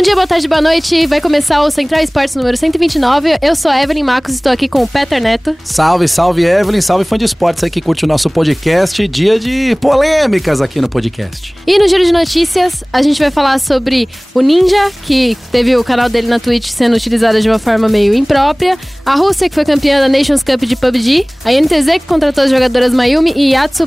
Bom dia, boa tarde, boa noite. Vai começar o Central Esportes número 129. Eu sou a Evelyn Marcos, estou aqui com o Peter Neto. Salve, salve Evelyn, salve fã de esportes aí que curte o nosso podcast. Dia de polêmicas aqui no podcast. E no Giro de Notícias, a gente vai falar sobre o Ninja, que teve o canal dele na Twitch sendo utilizado de uma forma meio imprópria, a Rússia, que foi campeã da Nations Cup de PUBG, a NTZ, que contratou as jogadoras Mayumi e Yatsu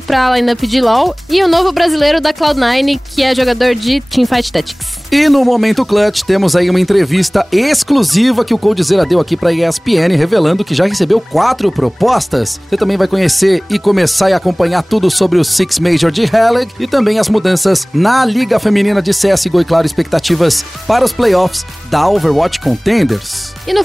pra lineup de LoL, e o novo brasileiro da Cloud9, que é jogador de Teamfight Tactics. E no Momento Temos aí uma entrevista exclusiva que o Coldzera deu aqui pra ESPN, revelando que já recebeu quatro propostas. Você também vai conhecer e começar a acompanhar tudo sobre o Six Major de Hellig e também as mudanças na Liga Feminina de CSGO e, claro, expectativas para os playoffs da Overwatch Contenders. E no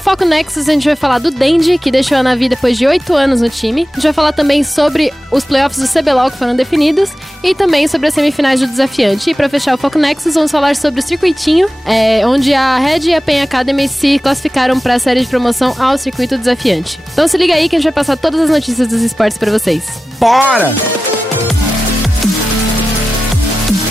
Foco Nexus a gente vai falar do Dendi, que deixou a Navi depois de oito anos no time. A gente vai falar também sobre os playoffs do CBLOL que foram definidos e também sobre as semifinais do desafiante. E para fechar o Foco Nexus, vamos falar sobre o circuitinho, é, onde a Red e a PEN Academy se classificaram para a série de promoção ao circuito desafiante. Então se liga aí que a gente vai passar todas as notícias dos esportes para vocês. Bora!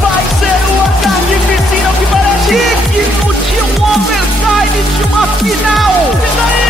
Vai ser uma tarde piscina que parece digno de um overtime de uma final. Isso aí!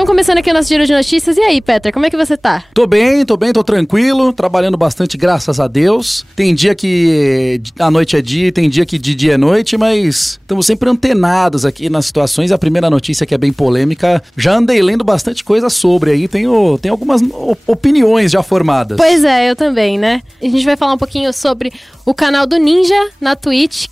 Então começando aqui o nosso giro de notícias. E aí, Peter, como é que você tá? Tô bem, tô bem, tô tranquilo, trabalhando bastante, graças a Deus. Tem dia que a noite é dia, tem dia que de dia é noite, mas estamos sempre antenados aqui nas situações. A primeira notícia que é bem polêmica, já andei lendo bastante coisa sobre aí, tenho, tenho algumas opiniões já formadas. Pois é, eu também, né? A gente vai falar um pouquinho sobre o canal do Ninja na Twitch,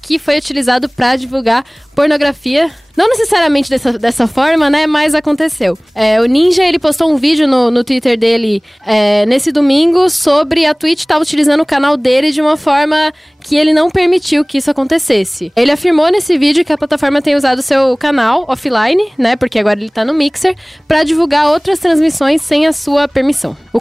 que foi utilizado para divulgar pornografia. Não necessariamente dessa, dessa forma, né? Mas aconteceu. É, o Ninja, ele postou um vídeo no, no Twitter dele é, nesse domingo sobre a Twitch estar utilizando o canal dele de uma forma que ele não permitiu que isso acontecesse. Ele afirmou nesse vídeo que a plataforma tem usado seu canal offline, né? Porque agora ele tá no Mixer, para divulgar outras transmissões sem a sua permissão. O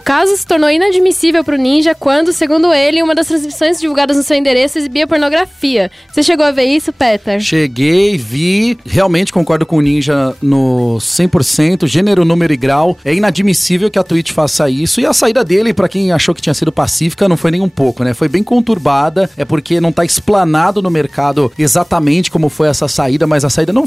caso se tornou inadmissível pro Ninja quando, segundo ele, uma das transmissões divulgadas no seu endereço exibia pornografia. Você chegou a ver isso, Peter? Cheguei, vi, realmente concordo com o Ninja no 100%, gênero, número e grau. É inadmissível que a Twitch faça isso. E a saída dele, para quem achou que tinha sido pacífica, não foi nem um pouco, né? Foi bem conturbada. É porque não tá explanado no mercado exatamente como foi essa saída, mas a saída não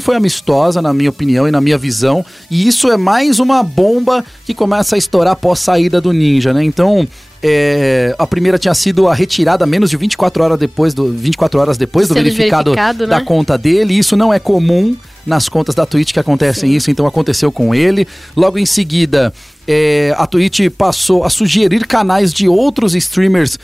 foi amistosa, na minha opinião e na minha visão. E isso é mais uma bomba que começa a estourar após saída do Ninja, né? Então, é, a primeira tinha sido a retirada menos de 24 horas depois do 24 horas depois do verificado, verificado, da né? conta dele. Isso não é comum nas contas da Twitch que acontecem isso, então aconteceu com ele. Logo em seguida, é, a Twitch passou a sugerir canais de outros streamers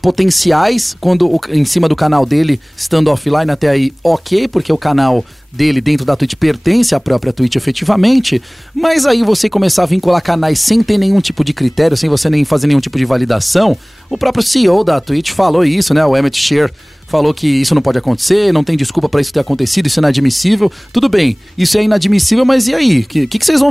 potenciais quando o- em cima do canal dele estando offline até aí, ok, porque o canal dele dentro da Twitch pertence à própria Twitch efetivamente, mas aí você começar a vincular canais sem ter nenhum tipo de critério, sem você nem fazer nenhum tipo de validação, o próprio CEO da Twitch falou isso, né? O Emmett Shear falou que isso não pode acontecer, não tem desculpa para isso ter acontecido, isso é inadmissível. Tudo bem, isso é inadmissível, mas e aí? O que, que, que vocês vão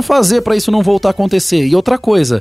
fazer para isso não voltar a acontecer? E outra coisa.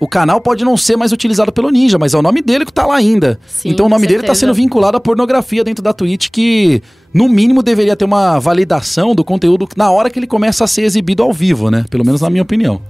O canal pode não ser mais utilizado pelo Ninja, mas é o nome dele que tá lá ainda. Sim, então o nome dele tá sendo vinculado à pornografia dentro da Twitch, que no mínimo deveria ter uma validação do conteúdo na hora que ele começa a ser exibido ao vivo, né? Pelo menos na minha opinião.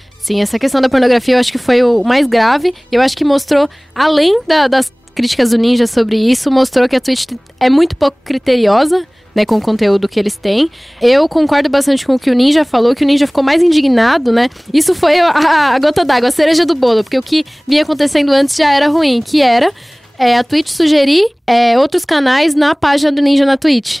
Sim, essa questão da pornografia eu acho que foi o mais grave. Eu acho que mostrou, além da- das críticas do Ninja sobre isso, mostrou que a Twitch é muito pouco criteriosa. Né, com o conteúdo que eles têm. Eu concordo bastante com o que o Ninja falou, que o Ninja ficou mais indignado, né? Isso foi a, a gota d'água, a cereja do bolo, porque o que vinha acontecendo antes já era ruim, que era é, a Twitch sugerir é, outros canais na página do Ninja na Twitch.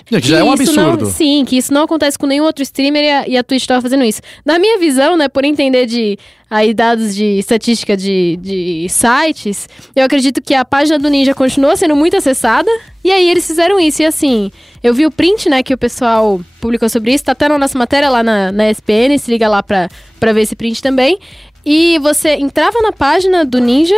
Gente, já é um isso não- absurdo. sim, que isso não acontece com nenhum outro streamer e a, e a Twitch tava fazendo isso. Na minha visão, né, por entender de aí dados de estatística de, de sites, eu acredito que a página do Ninja continua sendo muito acessada. E aí eles fizeram isso. E assim, eu vi o print, né, que o pessoal publicou sobre isso. Tá até na nossa matéria lá na, na SPN, se liga lá pra, pra ver esse print também. E você entrava na página do Ninja,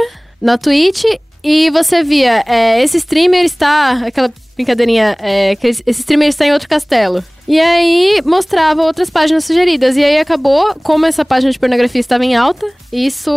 na Twitch, e você via, é, esse streamer está. Aquela brincadeirinha, é, esse streamer está em outro castelo. E aí mostrava outras páginas sugeridas. E aí acabou, como essa página de pornografia estava em alta, isso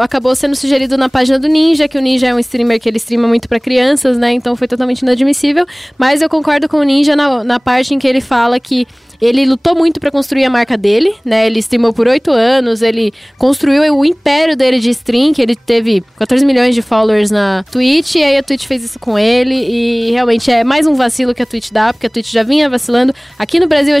acabou sendo sugerido na página do Ninja, que o Ninja é um streamer que ele streama muito pra crianças, né? Então foi totalmente inadmissível. Mas eu concordo com o Ninja na, na parte em que ele fala que Ele lutou muito pra construir a marca dele, né? Ele streamou por oito anos, ele construiu o império dele de stream, que ele teve 14 milhões de followers na Twitch, e aí a Twitch fez isso com ele, e realmente é mais um vacilo que a Twitch dá, porque a Twitch já vinha vacilando. Aqui no Brasil a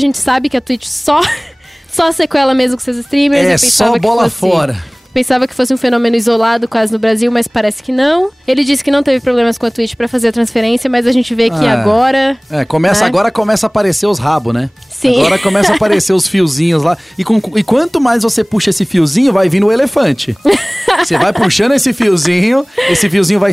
gente sabe que a Twitch só, só sequela mesmo com seus streamers. É só que bola fora. Pensava que fosse um fenômeno isolado quase no Brasil, mas parece que não. Ele disse que não teve problemas com a Twitch pra fazer a transferência, mas a gente vê que Ah. agora. É, começa, Né? agora começa a aparecer os rabos, né? Sim. Agora começa a aparecer os fiozinhos lá. E, com- e quanto mais você puxa esse fiozinho, vai vindo o elefante. Você vai puxando esse fiozinho, esse fiozinho vai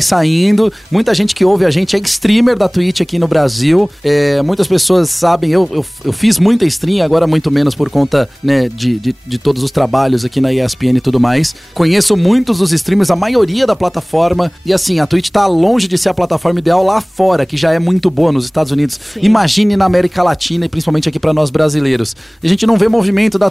saindo. Muita gente que ouve a gente é streamer da Twitch aqui no Brasil. É, muitas pessoas sabem, eu, eu, eu fiz muita stream, agora muito menos por conta né, de, de, de todos os trabalhos aqui na ESPN e tudo mais. Conheço muitos dos streamers, a maioria da plataforma. E assim, a Twitch tá longe de ser a plataforma ideal lá fora, que já é muito boa nos Estados Unidos. Sim. Imagine na América Latina e principalmente aqui pra nós brasileiros. A gente não vê movimento da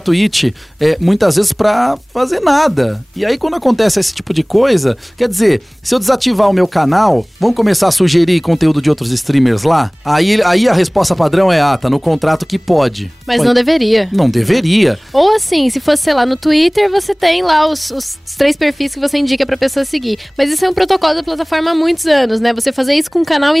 Twitch é, muitas vezes pra fazer nada. E aí quando acontece esse tipo de coisa, quer dizer, se eu desativar o meu canal, vão começar a sugerir conteúdo de outros streamers lá? Aí, aí a resposta padrão é, ah, tá no contrato que pode. Mas Pô, não deveria. Não deveria. Ou assim, se fosse, sei lá, no Twitter, você tem lá os, os três perfis que você indica pra pessoa seguir. Mas isso é um protocolo da plataforma há muitos anos, né? Você fazer isso com um canal em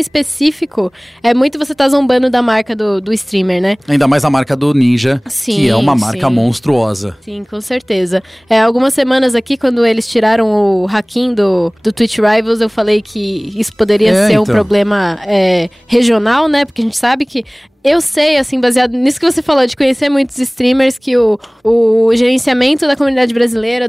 específico é muito você tá zombando da marca do, do streamer, né? Ainda mais a marca do Ninja, que Sim, é uma marca sim. monstruosa. Sim, com certeza. É, algumas semanas aqui, quando eles tiraram o hacking do, do Twitch Rivals, eu falei que isso poderia É, ser um então. problema é, regional, né? Porque a gente sabe que. Eu sei, assim, baseado nisso que você falou, de conhecer muitos streamers, que o, o gerenciamento da comunidade brasileira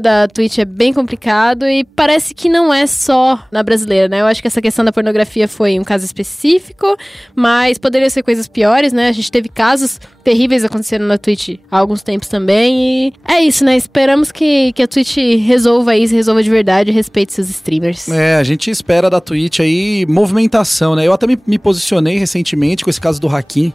da Twitch é bem complicado e parece que não é só na brasileira, né? Eu acho que essa questão da pornografia foi um caso específico, mas poderia ser coisas piores, né? A gente teve casos terríveis acontecendo na Twitch há alguns tempos também. E é isso, né? Esperamos que, que a Twitch resolva isso, resolva de verdade respeite seus streamers. É, a gente espera da Twitch aí movimentação, né? Eu até me, me posicionei recentemente com esse caso do Hakim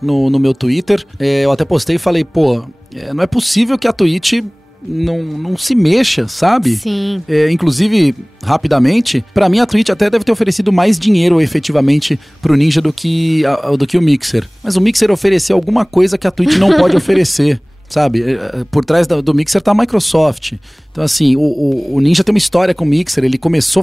no, no meu Twitter. É, eu até postei e falei, pô, é, não é possível que a Twitch não, não se mexa, sabe? Sim. É, inclusive, rapidamente, pra mim a Twitch até deve ter oferecido mais dinheiro efetivamente pro Ninja do que, a- do que o Mixer. Mas o Mixer ofereceu alguma coisa que a Twitch não pode oferecer. Sabe, É, é, por trás do Mixer tá a Microsoft. Então, assim, o, o- o Ninja tem uma história com o Mixer. Ele começou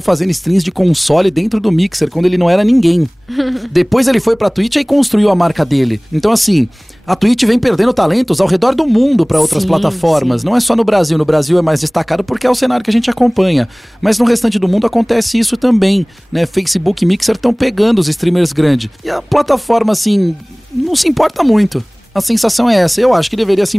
fazendo streams de console dentro do Mixer, quando ele não era ninguém. Depois ele foi pra Twitch e construiu a marca dele. Então, assim, a Twitch vem perdendo talentos ao redor do mundo pra outras Sim, plataformas. sim. Não é só no Brasil. No Brasil é mais destacado porque é o cenário que a gente acompanha. Mas no restante do mundo acontece isso também. Né? Facebook e Mixer estão pegando os streamers grandes. E a plataforma, assim, não se importa muito. A sensação é essa. Eu acho que deveria se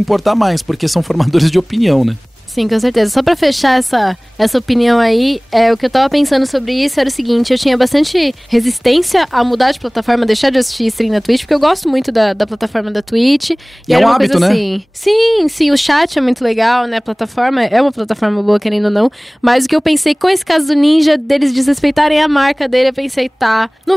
importar mais, porque são formadores de opinião, né? Sim, com certeza. Só pra fechar essa, essa opinião aí, é, o que eu tava pensando sobre isso era o seguinte: eu tinha bastante resistência a mudar de plataforma, deixar de assistir stream na Twitch, porque eu gosto muito da, da plataforma da Twitch. E é era um uma hábito, coisa né? assim. Sim, sim, o chat é muito legal, né? A plataforma é uma plataforma boa, querendo ou não. Mas o que eu pensei com esse caso do Ninja, deles desrespeitarem a marca dele, eu pensei, tá, não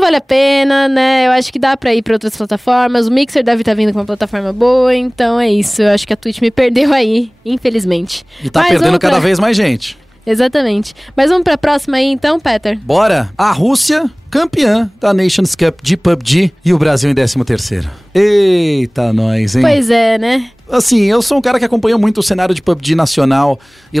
vale a pena, né? Eu acho que dá pra ir pra outras plataformas. O Mixer deve estar vindo com uma plataforma boa, então é isso. Eu acho que a Twitch me perdeu aí, infelizmente. E tá Mas perdendo vamos pra- cada vez mais gente. Exatamente. Mas vamos pra próxima aí então, Peter? Bora! A Rússia, campeã da Nations Cup de PUBG e o Brasil em 13 terceiro. Eita, nós, hein? Pois é, né? Assim, eu sou um cara que acompanhou muito o cenário de PUBG nacional e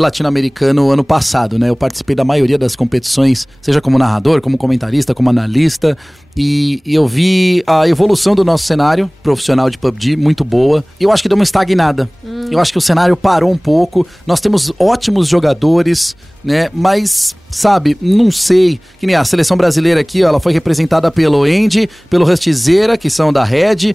latino-americano ano passado, né? Eu participei da maioria das competições, seja como narrador, como comentarista, como analista, e, e eu vi a evolução do nosso cenário profissional de PUBG muito boa. E eu acho que deu uma estagnada. Eu acho que o cenário parou um pouco. Nós temos ótimos jogadores, né? Mas, sabe, não sei. Que nem a seleção brasileira aqui, ó, ela foi representada pelo Andy, pelo Rustizeira, que são da Red,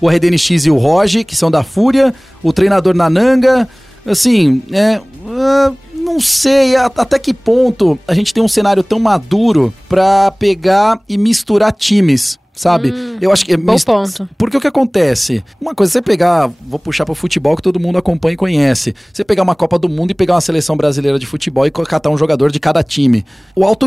o RDNX e o Roge, que são da Fúria, o treinador Nananga. Assim, é. ah, não sei até que ponto a gente tem um cenário tão maduro pra pegar e misturar times. Sabe? Eu acho que. bom ponto. Porque o que acontece? Uma coisa, você pegar, vou puxar pro futebol que todo mundo acompanha e conhece. Você pegar uma Copa do Mundo e pegar uma seleção brasileira de futebol e catar um jogador de cada time. O alto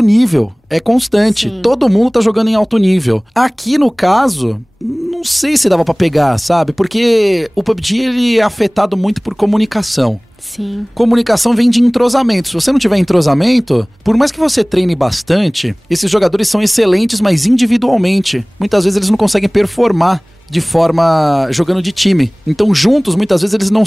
nível é constante. Sim. Todo mundo tá jogando em alto nível. Aqui no caso, não sei se dava pra pegar, sabe? Porque o PUBG ele é afetado muito por comunicação. Sim. Comunicação vem de entrosamento. Se você não tiver entrosamento, por mais que você treine bastante, esses jogadores são excelentes, mas individualmente. Muitas vezes eles não conseguem performar de forma jogando de time. Então, juntos, muitas vezes eles não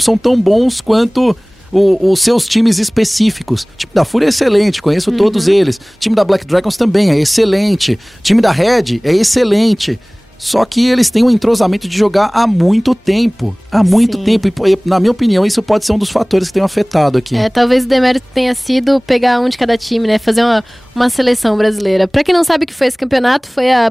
são tão bons quanto o- os seus times específicos. O time da Fúria é excelente, conheço todos eles. O time da Black Dragons também é excelente. O time da Red é excelente. Só que eles têm um entrosamento de jogar há muito tempo. Há muito Sim. tempo. E, na minha opinião, isso pode ser um dos fatores que tem afetado aqui. É, talvez o demérito tenha sido pegar um de cada time, né? Fazer uma, uma seleção brasileira. Pra quem não sabe o que foi esse campeonato, foi a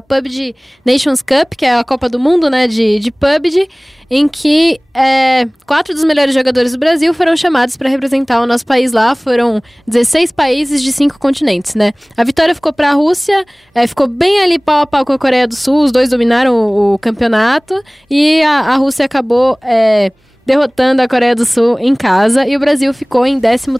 PUBG Nations Cup, que é a Copa do Mundo, né? De, de PUBG, em que é, quatro dos melhores jogadores do Brasil foram chamados pra representar o nosso país lá. Foram 16 países de cinco continentes, né? A vitória ficou pra Rússia, é, ficou bem ali pau a pau com a Coreia do Sul. Os dois dominaram o, o campeonato e a, a Rússia acabou. é, derrotando a Coreia do Sul em casa e o Brasil ficou em 13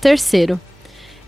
terceiro.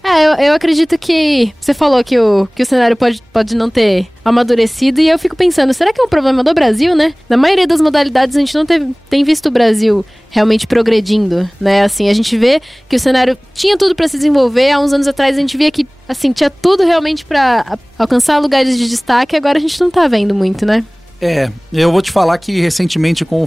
É, eu, eu acredito que você falou que o, que o cenário pode, pode não ter amadurecido e eu fico pensando, será que é um problema do Brasil, né? Na maioria das modalidades a gente não teve- tem visto o Brasil realmente progredindo, né? Assim, a gente vê que o cenário tinha tudo pra se desenvolver, há uns anos atrás a gente via que, assim, tinha tudo realmente pra a- alcançar lugares de destaque, agora a gente não tá vendo muito, né? É, eu vou te falar que recentemente com o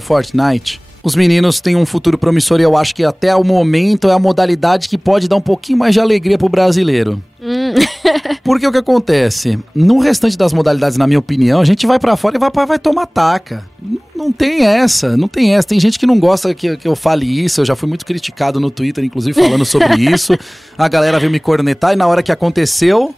Fortnite, os meninos têm um futuro promissor e eu acho que até o momento é a modalidade que pode dar um pouquinho mais de alegria pro brasileiro. Porque o que acontece? No restante das modalidades, na minha opinião, a gente vai pra fora e vai, vai tomar taca. Não tem essa, não tem essa. Tem gente que não gosta que, que eu fale isso. Eu já fui muito criticado no Twitter, inclusive, falando sobre isso. A galera veio me cornetar e na hora que aconteceu,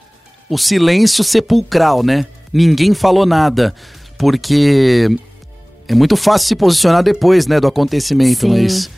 o silêncio sepulcral, né? Ninguém falou nada. Porque é muito fácil se posicionar depois, né, do acontecimento, Sim. mas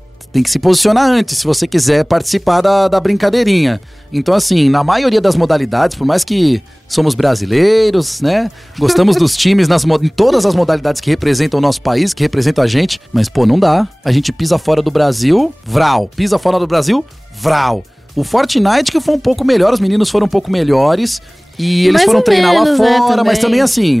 tem que se posicionar antes, se você quiser participar da, da brincadeirinha. Então, assim, na maioria das modalidades, por mais que somos brasileiros, né? Gostamos dos times nas, em todas as modalidades que representam o nosso país, que representam a gente, mas, pô, não dá. A gente pisa fora do Brasil, vral. Pisa fora do Brasil, vral. O Fortnite que foi um pouco melhor, os meninos foram um pouco melhores. E eles Mais foram treinar menos, lá né, fora, mas também. também assim,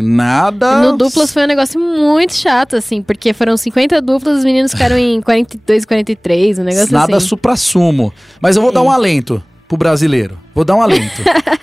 nada. No duplas foi um negócio muito chato, assim, porque foram 50 duplas, os meninos ficaram em 42, 43, um negócio Nada assim. supra-sumo. Mas eu vou dar um alento pro brasileiro. Vou dar um alento.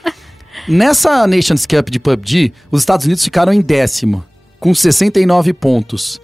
Nessa Nations Cup de PUBG, os Estados Unidos ficaram em décimo, com 69 pontos.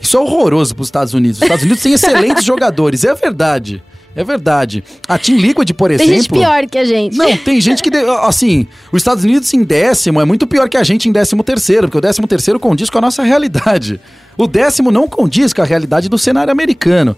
Isso é horroroso pros Estados Unidos. Os Estados Unidos têm excelentes jogadores, é verdade. É verdade. A Team Liquid, por Tem exemplo... gente pior que a gente. Não, tem gente que, assim, os Estados Unidos em décimo é muito pior que a gente em décimo terceiro, porque o décimo terceiro condiz com a nossa realidade. O décimo não condiz com a realidade do cenário americano.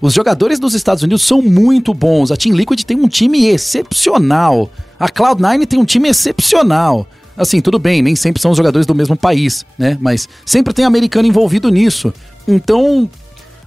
Os jogadores dos Estados Unidos são muito bons. A Team Liquid tem um time excepcional. A Cloud9 tem um time excepcional. Assim, tudo bem, nem sempre são os jogadores do mesmo país, né? Mas sempre tem americano envolvido nisso. Então,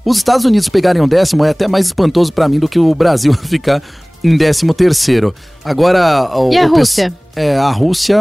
os Estados Unidos pegarem um décimo é até mais espantoso pra mim do que o Brasil ficar em décimo terceiro. Agora... o- E a Rússia? É, a Rússia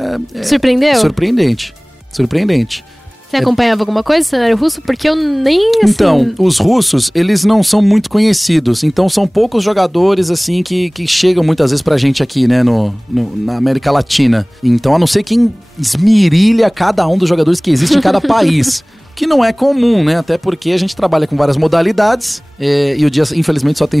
é, é Surpreendeu? surpreendente. Surpreendente. Você acompanhava alguma coisa do cenário russo? Porque eu nem, assim... Então, os russos, eles não são muito conhecidos. Então, são poucos jogadores, assim, que, que chegam muitas vezes pra gente aqui, né, no, no- na América Latina. Então, a não ser quem esmirilha cada um dos jogadores que existe em cada país. Que não é comum, né? Até porque a gente trabalha com várias modalidades é, e o dia, infelizmente, só tem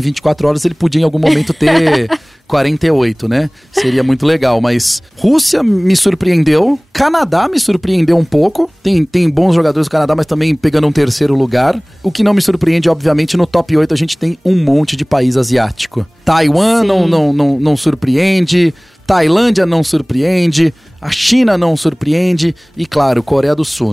24 horas. Ele podia em algum momento ter 48, né? Seria muito legal. Mas Rússia me surpreendeu. Canadá me surpreendeu um pouco. Tem, tem bons jogadores do Canadá, mas também pegando um terceiro lugar. O que não me surpreende, obviamente, no top 8 a gente tem um monte de país asiático. Taiwan não, não, não, não surpreende. Tailândia não surpreende, a China não surpreende e, claro, Coreia do Sul,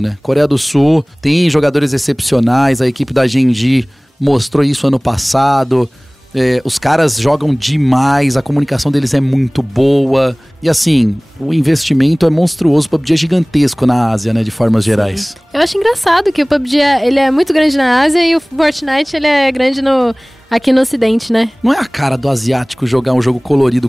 né? Coreia do Sul tem jogadores excepcionais, a equipe da Genji mostrou isso ano passado. É, os caras jogam demais, a comunicação deles é muito boa. E assim, o investimento é monstruoso, o PUBG é gigantesco na Ásia, né? De formas gerais. Eu acho engraçado que o PUBG é, ele é muito grande na Ásia e o Fortnite ele é grande no, aqui no Ocidente, né? Não é a cara do asiático jogar um jogo colorido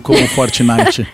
como o Fortnite.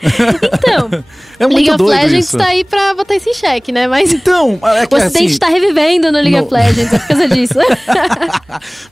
Então, é muito League of Legends isso. tá aí pra botar isso em xeque, né? Mas Então, é que o Ocidente assim, tá revivendo no League no- of Legends, é por causa disso.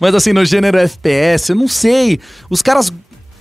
Mas assim, no gênero FPS, eu não sei. Os caras.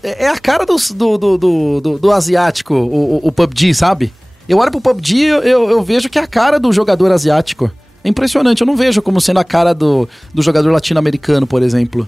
É é a cara dos- do, do, do, do, asiático, o, o- o PUBG, sabe? Eu olho pro PUBG eu, eu, eu vejo que é a cara do jogador asiático. É impressionante, eu não vejo como sendo a cara do, do jogador latino-americano, por exemplo.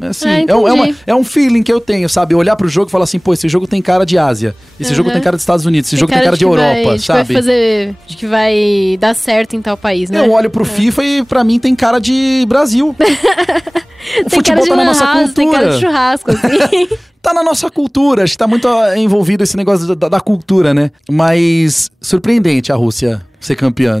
É Assim, Ah, é, um- é, uma- é um feeling que eu tenho, sabe? Olhar pro jogo e falar assim, pô, esse jogo tem cara de Ásia. Esse jogo Aham. tem cara dos Estados Unidos. Esse jogo tem cara cara de que vai- Europa, de que vai sabe? fazer, de que vai dar certo em tal país, né? Eu olho pro FIFA e pra mim tem cara de Brasil. o tem futebol cara de tá na nossa house, tem cara de cultura. churrasco, assim. Tá na nossa cultura. Acho que tá muito envolvido esse negócio da, da cultura, né? Mas surpreendente a Rússia ser campeã,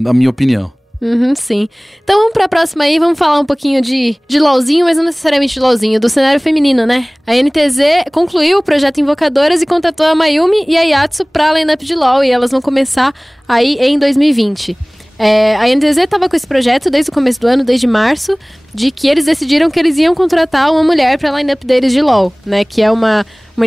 na minha opinião. Uhum, sim. Então vamos pra próxima aí, vamos falar um pouquinho de, de LOLzinho, mas não necessariamente de LOLzinho, do cenário feminino, né? A NTZ concluiu o projeto Invocadoras e contratou a Mayumi e a Yatsu pra lineup de LOL, e elas vão começar aí em 2020. É, a NTZ estava com esse projeto desde o começo do ano, desde março, de que eles decidiram que eles iam contratar uma mulher para a lineup deles de LoL, né? Que é uma, uma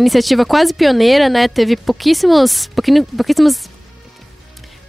iniciativa quase pioneira, né? Teve pouquíssimos, pouquíssimos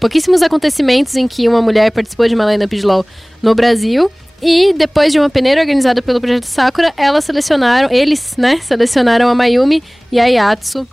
pouquíssimos acontecimentos em que uma mulher participou de uma lineup de LoL no Brasil. E depois de uma peneira organizada pelo Projeto Sakura, elas selecionaram, eles, né, selecionaram a Mayumi e a Yatsu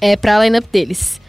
é, para a lineup deles.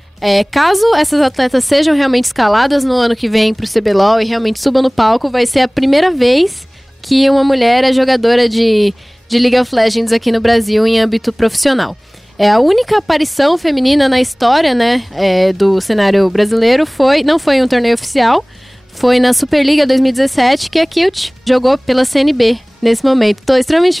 É, caso essas atletas sejam realmente escaladas no ano que vem pro CBLOL e realmente subam no palco, vai ser a primeira vez que uma mulher é jogadora de, de League of Legends aqui no Brasil em âmbito profissional. É a única aparição feminina na história, né, é, do cenário brasileiro foi, não foi em um torneio oficial, foi na Superliga 2017 que a Kilt jogou pela CNB nesse momento. Estou extremamente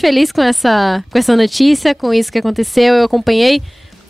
feliz com essa, com essa notícia, com isso que aconteceu. Eu acompanhei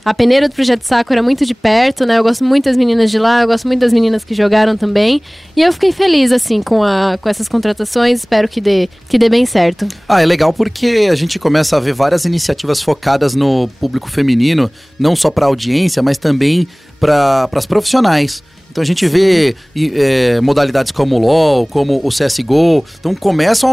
a peneira do Projeto Sakura muito de perto, né? Eu gosto muito das meninas de lá, eu gosto muito das meninas que jogaram também. E eu fiquei feliz, assim, com, a, com essas contratações. Espero que dê, que dê bem certo. Ah, é legal porque a gente começa a ver várias iniciativas focadas no público feminino, não só para audiência, mas também para as profissionais. Então a gente vê é, modalidades como o LoL, como o CSGO, então começam a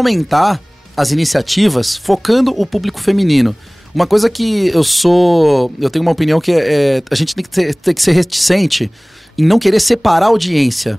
aumentar as iniciativas focando o público feminino. Uma coisa que eu sou. Eu tenho uma opinião que é. é, a gente tem que, ter, tem que ser reticente em não querer separar a audiência.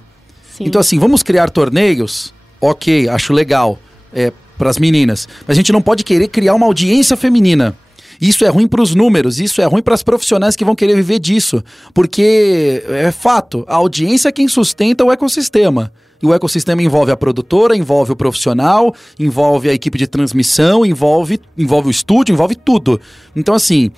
Sim. Então, assim, vamos criar torneios? Ok, acho legal. É, para as meninas. Mas a gente não pode querer criar uma audiência feminina. Isso é ruim para os números, isso é ruim para as profissionais que vão querer viver disso. Porque é fato, a audiência é quem sustenta o ecossistema. E o ecossistema envolve a produtora, envolve o profissional, envolve a equipe de transmissão, envolve, envolve o estúdio, envolve tudo. Então, assim,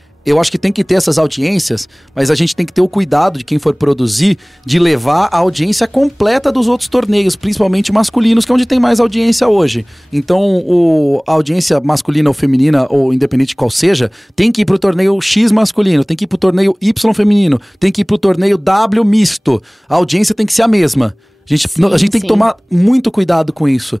eu acho que tem que ter essas audiências, mas a gente tem que ter o cuidado de quem for produzir de levar a audiência completa dos outros torneios, principalmente masculinos, que é onde tem mais audiência hoje. Então, o, a audiência masculina ou feminina, ou independente de qual seja, tem que ir pro torneio X masculino, tem que ir pro torneio Y feminino, tem que ir pro torneio W misto. A audiência tem que ser a mesma. A gente, Sim, a gente tem que tomar muito cuidado com isso.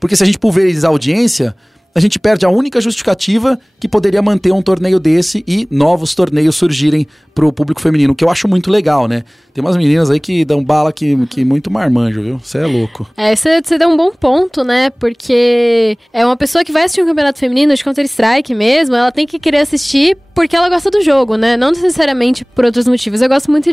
Porque se a gente pulverizar a audiência, a gente perde a única justificativa que poderia manter um torneio desse e novos torneios surgirem pro público feminino, que eu acho muito legal, né? Tem umas meninas aí que dão bala que, que muito marmanjo, viu? Você é louco. É, você você deu um bom ponto, né? Porque é uma pessoa que vai assistir um campeonato feminino de Counter-Strike mesmo, ela tem que querer assistir porque ela gosta do jogo, né? Não necessariamente por outros motivos. Eu gosto muito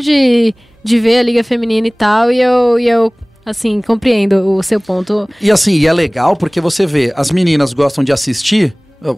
de, de ver a Liga Feminina e tal, e eu, e eu assim, compreendo o seu ponto. E assim, e é legal porque você vê, as meninas gostam de assistir.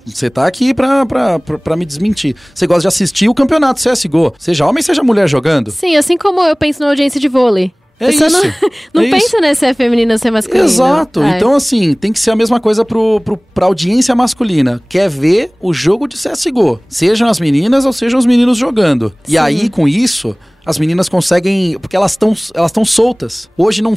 Você tá aqui pra, pra, pra, pra me desmentir. Você gosta de assistir o campeonato CSGO. Seja homem, seja mulher jogando. Sim, assim como eu penso na audiência de vôlei. É isso. não, não é pensa isso. né, se é feminino ou se é masculino. Exato. É. Então, assim, tem que ser a mesma coisa pro, pro, pra audiência masculina. Quer ver o jogo de CSGO. Sejam as meninas ou sejam os meninos jogando. E Sim. aí, com isso, as meninas conseguem. Porque elas estão elas tão soltas. Hoje não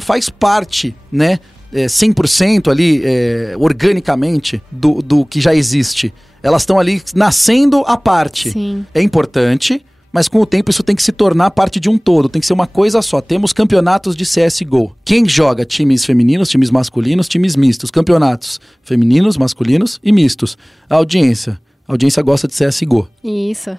faz parte, né? É, 100% ali, é, organicamente, do, do que já existe. Elas estão ali nascendo à parte. Sim. É importante, mas com o tempo isso tem que se tornar parte de um todo, tem que ser uma coisa só. Temos campeonatos de CSGO. Quem joga? Times femininos, times masculinos, times mistos. Campeonatos femininos, masculinos e mistos. A audiência. A audiência gosta de CSGO. Isso.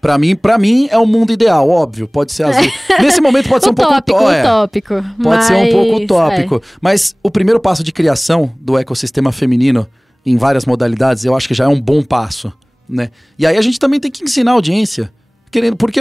Pra mim, para mim é o mundo ideal, óbvio. Pode ser azul. Nesse momento pode ser um pouco utópico, tó- é. utópico. Pode ser um pouco mas, utópico. Mas o primeiro passo de criação do ecossistema feminino em várias modalidades, eu acho que já é um bom passo, né? E aí a gente também tem que ensinar a audiência. Querendo, porque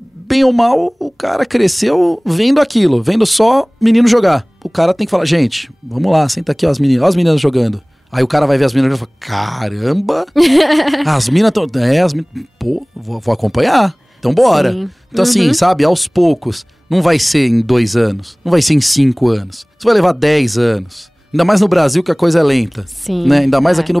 bem ou mal, o cara cresceu vendo aquilo, vendo só menino jogar. O cara tem que falar, gente, vamos lá, senta aqui, ó, as meninas, ó as meninas jogando. Aí o cara vai ver as meninas e fala, caramba, as minas estão. É, as meninas. Pô, vou, vou acompanhar. Então bora. Sim. Então, assim, Uhum. sabe, aos poucos. Não vai ser em dois anos. Não vai ser em cinco anos. Isso vai levar dez anos. Ainda mais no Brasil que a coisa é lenta. Sim. Né? Ainda mais É. aqui no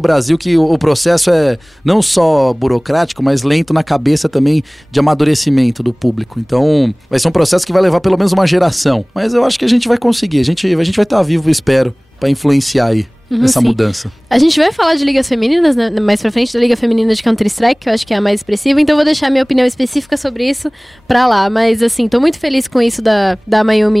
Brasil que o, o processo é não só burocrático, mas lento na cabeça também de amadurecimento do público. Então, vai ser um processo que vai levar pelo menos uma geração. Mas eu acho que a gente vai conseguir. A gente, a gente vai estar vivo, espero, pra influenciar aí Uhum, essa sim. mudança. A gente vai falar de ligas femininas né, mais pra frente, da Liga Feminina de Counter-Strike, que eu acho que é a mais expressiva, então vou deixar minha opinião específica sobre isso pra lá. Mas assim, tô muito feliz com isso da, da Mayumi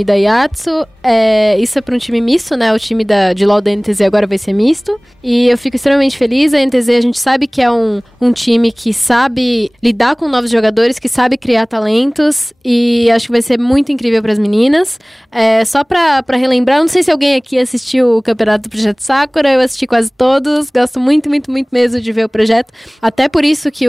e da Yatsu. É, isso é pra um time misto, né? O time da, de LoL da NTZ agora vai ser misto. E eu fico extremamente feliz. A NTZ a gente sabe que é um, um time que sabe lidar com novos jogadores, que sabe criar talentos. E acho que vai ser muito incrível pras meninas. É, só pra relembrar, não sei se alguém aqui assistiu o campeonato do Projeto Sakura, eu assisti quase todos, gosto muito, muito, muito mesmo de ver o projeto. Até por isso que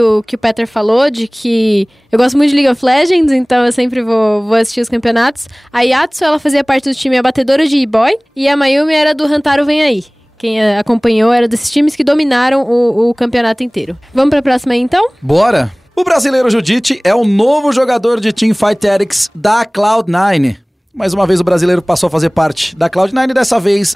o, que o Peter falou, de que eu gosto muito de League of Legends, então eu sempre vou, vou assistir os campeonatos. A Yatsu, ela fazia parte do time abatedora de E-Boy, e a Mayumi era do Hantaro Vem Aí. Quem eh, acompanhou era desses times que dominaram o, o campeonato inteiro. Vamos pra próxima aí, então? Bora! O brasileiro Judite é o novo jogador de Teamfight Tactics da Cloud9. Mais uma vez o brasileiro passou a fazer parte da Cloud9 e dessa vez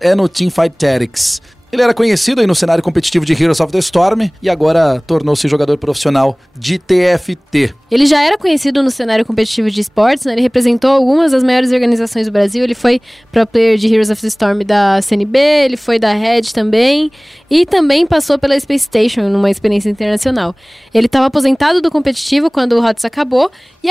é no Teamfight Tactics. Ele era conhecido aí no cenário competitivo de Heroes of the Storm e agora tornou-se jogador profissional de TFT. Ele já era conhecido no cenário competitivo de esportes, né? Ele representou algumas das maiores organizações do Brasil. Ele foi pro player de Heroes of the Storm da CNB, ele foi da Red também. E também passou pela Space Station, numa experiência internacional. Ele estava aposentado do competitivo quando o HOTS acabou. E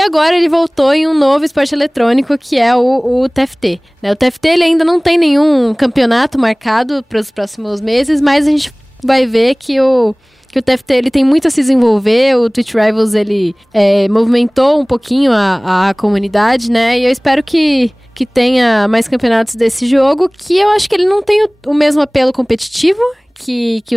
agora ele voltou em um novo esporte eletrônico, que é o, o TFT. né? O TFT ele ainda não tem nenhum campeonato marcado para os próximos meses, mas a gente vai ver que o que o TFT ele tem muito a se desenvolver, o Twitch Rivals ele é, movimentou um pouquinho a, a comunidade, né? E eu espero que, que tenha mais campeonatos desse jogo, que eu acho que ele não tem o, o mesmo apelo competitivo que, que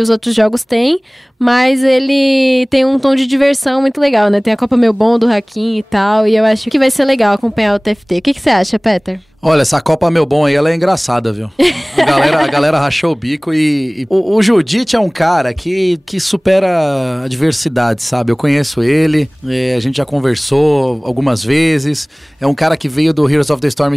os outros jogos têm, mas ele tem um tom de diversão muito legal, né? Tem a Copa Meu Bom do Hakim e tal, e eu acho que vai ser legal acompanhar o TFT. O que, que você acha, Peter? Olha, essa Copa Meu Bom aí, ela é engraçada, viu? A galera, a galera rachou o bico e... e- o, o Judite é um cara que, que supera adversidade, sabe? Eu conheço ele, é, a gente já conversou algumas vezes. É um cara que veio do Heroes of the Storm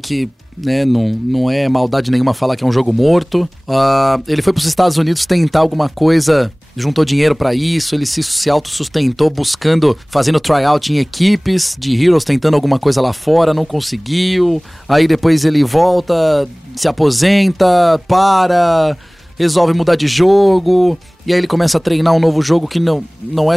que... Né, não, não é maldade nenhuma falar que é um jogo morto. Ah, ele foi para os Estados Unidos tentar alguma coisa juntou dinheiro pra isso, ele se, se autossustentou buscando, fazendo tryout em equipes de Heroes, tentando alguma coisa lá fora, não conseguiu. Aí depois ele volta, se aposenta, para, resolve mudar de jogo, e aí ele começa a treinar um novo jogo que não, não é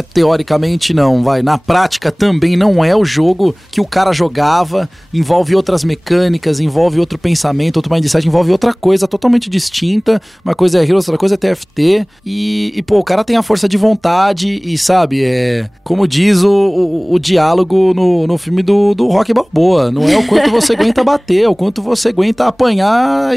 teoricamente, não, vai. Na prática também não é o jogo que o cara jogava, envolve outras mecânicas, envolve outro pensamento, outro mindset, envolve outra coisa totalmente distinta. Uma coisa é Heroes, outra coisa é TFT. E, e pô, o cara tem a força de vontade e, sabe, é. Como diz o, o, o diálogo no, no filme do, do Rock Balboa. Não é o quanto você aguenta bater, é o quanto você aguenta apanhar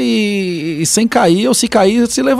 e, e sem cair, ou se cair, se levantar.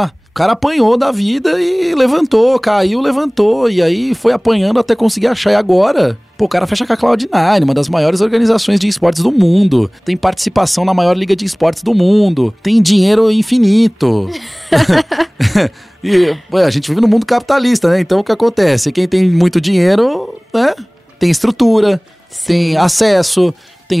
O cara apanhou da vida e levantou, caiu, levantou, e aí foi apanhando até conseguir achar. E agora, pô, o cara fecha com a Cloud9, uma das maiores organizações de esportes do mundo. Tem participação na maior liga de esportes do mundo. Tem dinheiro infinito. e a gente vive no mundo capitalista, né? Então o que acontece? Quem tem muito dinheiro, né? Tem estrutura, tem acesso, tem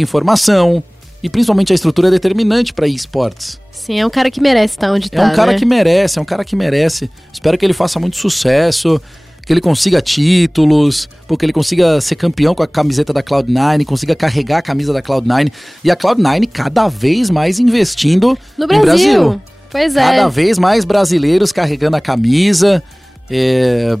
informação. E principalmente a estrutura é determinante para esportes. Sim, é um cara que merece estar onde É tá, um cara né? que merece, é um cara que merece. Espero que ele faça muito sucesso, que ele consiga títulos, porque ele consiga ser campeão com a camiseta da Cloud9, consiga carregar a camisa da Cloud9. E a Cloud9 cada vez mais investindo No no Brasil. Brasil. Pois é. Cada vez mais brasileiros carregando a camisa. É,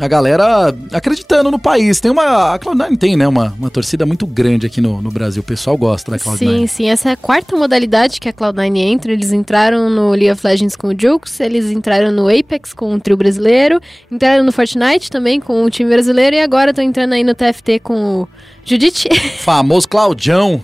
a galera acreditando no país. Tem uma. A Cloud9 tem, né? Uma, uma torcida muito grande aqui no, no Brasil. O pessoal gosta da Cloud9. Sim, sim. Essa é a quarta modalidade que a Cloud9 entra. Eles entraram no League of Legends com o Jukes, eles entraram no Apex com o trio brasileiro, entraram no Fortnite também com o time brasileiro e agora estão entrando aí no TFT com o Judite. Famoso Claudião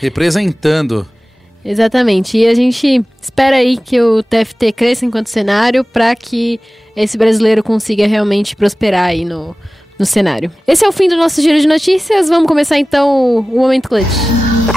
representando. Exatamente. E a gente espera aí que o TFT cresça enquanto cenário para que esse brasileiro consiga realmente prosperar aí no, no cenário. Esse é o fim do nosso giro de notícias. Vamos começar então o, Momento Clutch.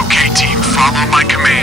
Okay, team, follow my command.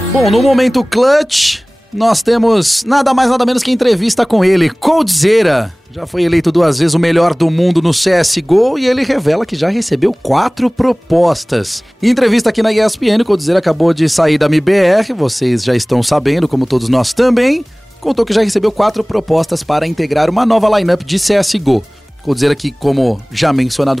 Bom, no momento clutch, nós temos nada mais nada menos que entrevista com ele, Coldzera. Já foi eleito duas vezes o melhor do mundo no CSGO e ele revela que já recebeu quatro propostas. Em entrevista aqui na ESPN, o Coldzera acabou de sair da MBR, vocês já estão sabendo, como todos nós também. Contou que já recebeu quatro propostas para integrar uma nova lineup de CSGO. Coldzera que, como já mencionado,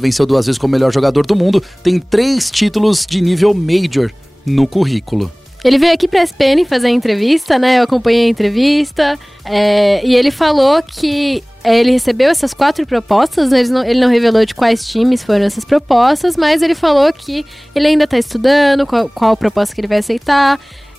venceu duas vezes como melhor jogador do mundo, tem três títulos de nível Major no currículo. Ele veio aqui pra SPN fazer a entrevista, né? Eu acompanhei a entrevista. é, e ele falou que é, ele recebeu essas quatro propostas. Ele não, ele não revelou de quais times foram essas propostas, mas ele falou que ele ainda tá estudando qual, qual proposta que ele vai aceitar.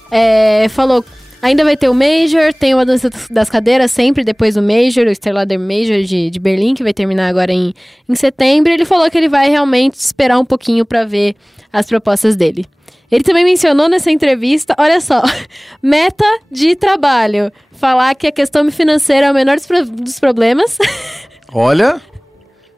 É, falou. Ainda vai ter o Major, tem uma dança das cadeiras sempre depois do Major, o Sterlader Major de, de Berlim, que vai terminar agora em, em setembro. Ele falou que ele vai realmente esperar um pouquinho pra ver as propostas dele. Ele também mencionou nessa entrevista, olha só, meta de trabalho. Falar que a questão financeira é o menor dos, pro- dos problemas. Olha,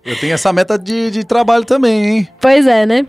eu tenho essa meta de, de trabalho também, hein? pois é, né?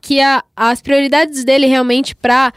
Que a- as prioridades dele realmente pra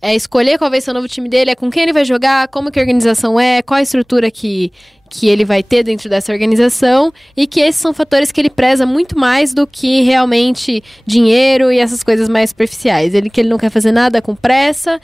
é, escolher qual vai ser o novo time dele é com quem ele vai jogar, como que a organização é, qual a estrutura que, que ele vai ter dentro dessa organização e que esses são fatores que ele preza muito mais do que realmente dinheiro e essas coisas mais superficiais. Ele que ele não quer fazer nada com pressa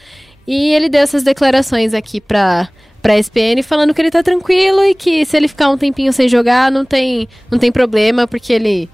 e ele deu essas declarações aqui pra pra SPN falando que ele tá tranquilo e que se ele ficar um tempinho sem jogar não tem não tem problema porque ele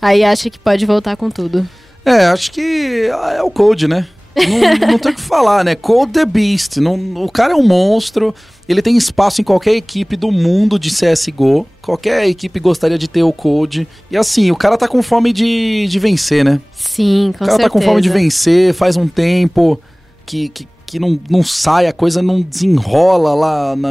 aí acha que pode voltar com tudo. É, acho que é o Code, né? Não, não tem o que falar, né? Code the Beast. Não, o cara é um monstro. Ele tem espaço em qualquer equipe do mundo de CSGO. Qualquer equipe gostaria de ter o Code. E assim, o cara tá com fome de, de vencer, né? Sim, com o cara certeza. tá com fome de vencer, faz um tempo que, que, que não, não sai, a coisa não desenrola lá na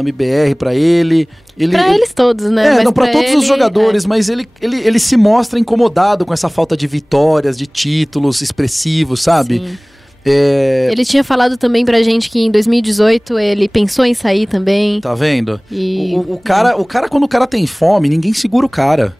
MBR pra ele. ele Pra ele- eles todos, né? é, Mas não, pra todos os ele, jogadores, mas ele, ele, ele se mostra incomodado com essa falta de vitórias, de títulos expressivos, sabe? Sim. É, Ele tinha falado também pra gente que em 2018 ele pensou em sair também. Tá vendo? E O, o cara, o cara, quando o cara tem fome, ninguém segura o cara.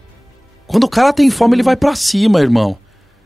Quando o cara tem fome, ele vai pra cima, irmão.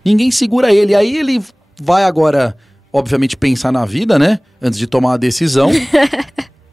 Ninguém segura ele. Aí ele vai agora, obviamente, pensar na vida, né? Antes de tomar uma decisão.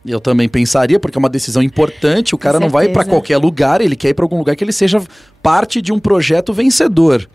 Eu também pensaria, porque é uma decisão importante. O cara não vai pra certeza. qualquer lugar, ele quer ir pra algum lugar que ele seja parte de um projeto vencedor.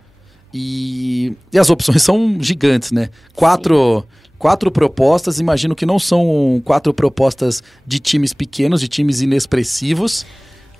E, e as opções são gigantes, né? Quatro, quatro propostas, imagino que não são quatro propostas de times pequenos, de times inexpressivos.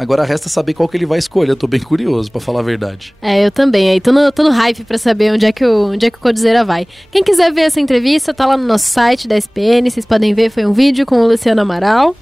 Agora resta saber qual que ele vai escolher. Eu tô bem curioso, pra falar a verdade. É, eu também. Aí tô no, tô no hype pra saber onde é, que o, onde é que o Codizera vai. Quem quiser ver essa entrevista, tá lá no nosso site da SPN. Vocês podem ver, foi um vídeo com o Luciano Amaral.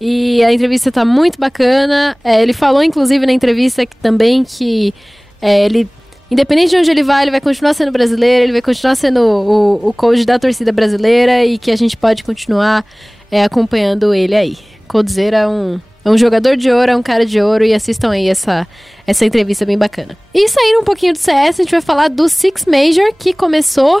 E a entrevista tá muito bacana. É, ele falou, inclusive, na entrevista que, também que é, ele. Independente de onde ele vai, ele vai continuar sendo brasileiro, ele vai continuar sendo o, o coach da torcida brasileira e que a gente pode continuar é, acompanhando ele aí. Coldzera é um, é um jogador de ouro, é um cara de ouro e assistam aí essa, essa entrevista bem bacana. E saindo um pouquinho do CS, a gente vai falar do Six Major, que começou.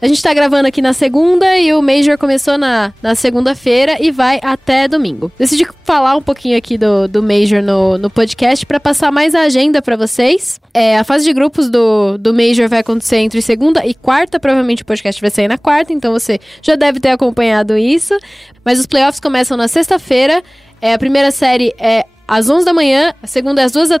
A gente tá gravando aqui na segunda e o Major começou na, na segunda-feira e vai até domingo. Decidi falar um pouquinho aqui do, do Major no, no podcast para passar mais a agenda para vocês. É, a fase de grupos do, do Major vai acontecer entre segunda e quarta. Provavelmente o podcast vai sair na quarta, então você já deve ter acompanhado isso. Mas os playoffs começam na sexta-feira. É, a primeira série é às 11 da manhã, a segunda é às 2 da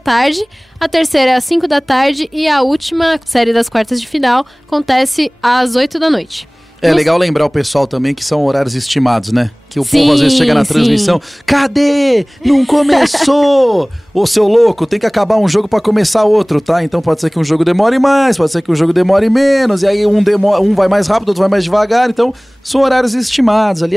tarde, a terceira é às 5 da tarde e a última série das quartas de final acontece às 8 da noite. É legal lembrar o pessoal também que são horários estimados, né? Que o Sim, povo às vezes chega na sim. transmissão, cadê? Não começou! Ô seu louco, tem que acabar um jogo pra começar outro, tá? Então pode ser que um jogo demore mais, pode ser que um jogo demore menos, e aí um, demo- um vai mais rápido, outro vai mais devagar, então são horários estimados ali,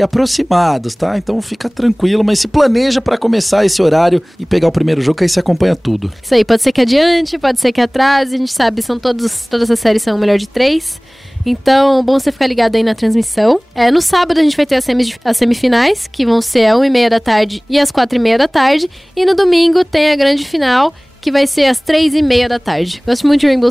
aproximados, tá? Então fica tranquilo, mas se planeja pra começar esse horário e pegar o primeiro jogo, que aí você acompanha tudo. Isso aí, pode ser que adiante, pode ser que atrase, a gente sabe, são todos, todas as séries são o melhor de três. Então, bom você ficar ligado aí na transmissão. É, no sábado a gente vai ter as, as semifinais, que vão ser às 1h30 da tarde e às 4h30 da tarde. E no domingo tem a grande final, que vai ser às 3h30 da tarde. Gosto muito de Rainbow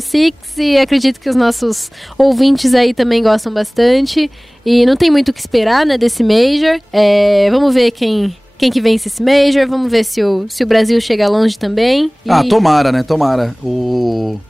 Six e acredito que os nossos ouvintes aí também gostam bastante. E não tem muito o que esperar, né, desse Major. É, vamos ver quem... Quem que vence esse Major, vamos ver se o, se o Brasil chega longe também. Ah, E- tomara, né? Tomara. O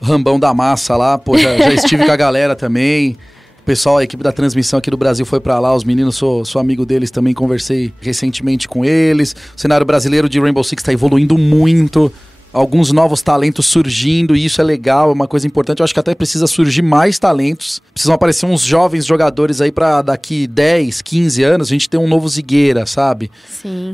Rambão da Massa lá, pô, já, já estive com a galera também. O pessoal, a equipe da transmissão aqui do Brasil foi pra lá, os meninos, sou, sou amigo deles também, conversei recentemente com eles. O cenário brasileiro de Rainbow Six tá evoluindo muito. Alguns novos talentos surgindo, e isso é legal, é uma coisa importante. Eu acho que até precisa surgir mais talentos. Precisam aparecer uns jovens jogadores aí pra daqui 10, 15 anos a gente ter um novo Zigueira, sabe? Sim.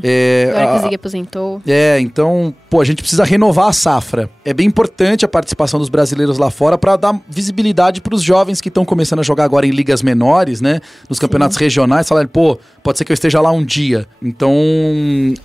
É, Agora que a- o Zig aposentou. é, então, pô, a gente precisa renovar a safra. É bem importante a participação dos brasileiros lá fora para dar visibilidade para os jovens que estão começando a jogar agora em ligas menores, né? Nos campeonatos regionais, falarem, pô, pode ser que eu esteja lá um dia. Então,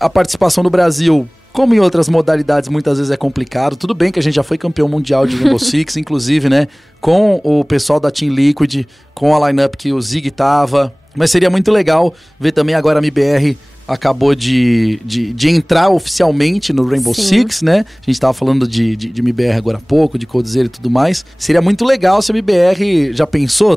a participação do Brasil. Como em outras modalidades, muitas vezes é complicado. Tudo bem que a gente já foi campeão mundial de Rainbow Six, inclusive, né? Com o pessoal da Team Liquid, com a lineup que o Zig tava. Mas seria muito legal ver também agora a MBR acabou de, de, de entrar oficialmente no Rainbow Sim. Six, né? A gente tava falando de, de, de MBR agora há pouco, de Codezera e tudo mais. Seria muito legal se a MBR já pensou,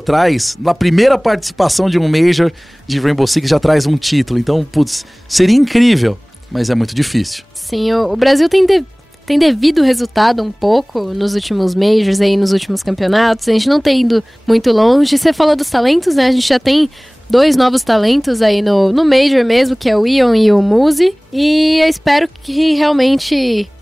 traz, na primeira participação de um Major de Rainbow Six, já traz um título. Então, putz, seria incrível, mas é muito difícil. Sim, o, Brasil tem, de- tem devido resultado um pouco nos últimos majors aí, nos últimos campeonatos. A gente não tem ido muito longe. Você fala dos talentos, né? A gente já tem dois novos talentos aí no, no Major mesmo, que é o Ion e o Muzi. E eu espero que realmente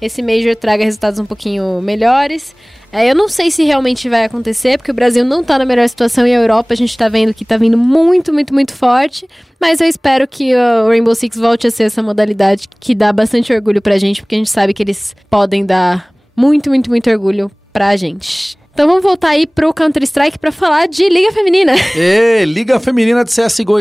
esse Major traga resultados um pouquinho melhores. É, eu não sei se realmente vai acontecer, porque o Brasil não tá na melhor situação e a Europa a gente tá vendo que tá vindo muito, muito, muito forte. Mas eu espero que o Rainbow Six volte a ser essa modalidade que dá bastante orgulho pra gente, porque a gente sabe que eles podem dar muito, muito, muito orgulho pra gente. Então vamos voltar aí pro Counter-Strike pra falar de Liga Feminina. E Liga Feminina de CSGO,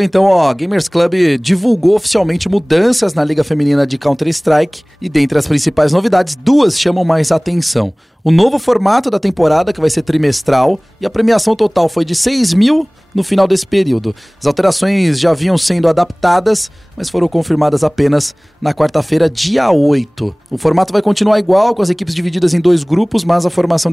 então, ó, Gamers Club divulgou oficialmente mudanças na Liga Feminina de Counter-Strike e dentre as principais novidades, duas chamam mais atenção. O novo formato da temporada, que vai ser trimestral, e a premiação total foi de 6 mil no final desse período. As alterações já vinham sendo adaptadas, mas foram confirmadas apenas na quarta-feira, dia 8. O formato vai continuar igual, com as equipes divididas em dois grupos, mas a formação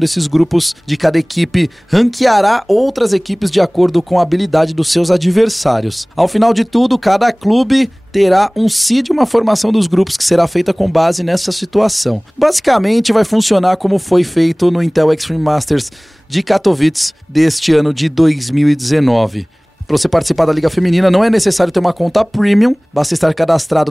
desses grupos de cada equipe ranqueará outras equipes de acordo com a habilidade dos seus adversários. Ao final de tudo, cada clube terá um seed e uma formação dos grupos que será feita com base nessa situação. Basicamente, vai funcionar como foi feito no Intel Extreme Masters de Katowice deste ano de 2019. Para você participar da Liga Feminina, não é necessário ter uma conta premium, basta estar cadastrado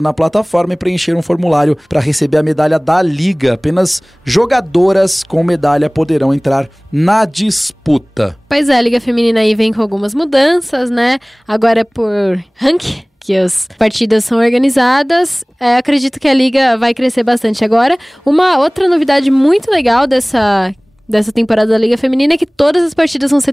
na plataforma e preencher um formulário para receber a medalha da Liga. Apenas jogadoras com medalha poderão entrar na disputa. Pois é, a Liga Feminina aí vem com algumas mudanças, né? Agora é por rank que as partidas são organizadas. É, acredito que a liga vai crescer bastante agora. Uma outra novidade muito legal dessa dessa temporada da Liga Feminina é que todas as partidas vão ser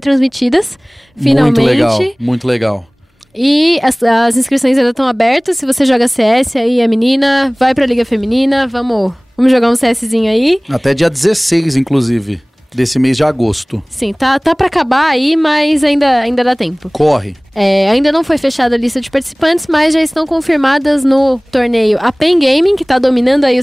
transmitidas, finalmente. Muito legal, muito legal. E as, as inscrições ainda estão abertas. Se você joga CS aí, a menina, vai pra Liga Feminina. Vamos, vamos jogar um CSzinho aí. Até dia 16, inclusive, desse mês de agosto. Sim, tá, tá pra acabar aí, mas ainda, ainda dá tempo. Corre. É, ainda não foi fechada a lista de participantes, mas já estão confirmadas no torneio a Pen Gaming, que tá dominando aí o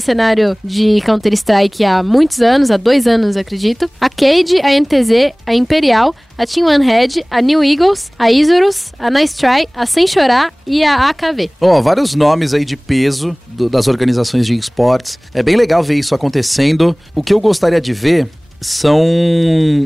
cenário de Counter-Strike há muitos anos, há dois anos, acredito. A Cade, a NTZ, a Imperial, a Team One Red, a New Eagles, a Isurus, a Nice Try, a Sem Chorar e a AKV. Ó, vários nomes aí de peso do- das organizações de esportes. É bem legal ver isso acontecendo. O que eu gostaria de ver são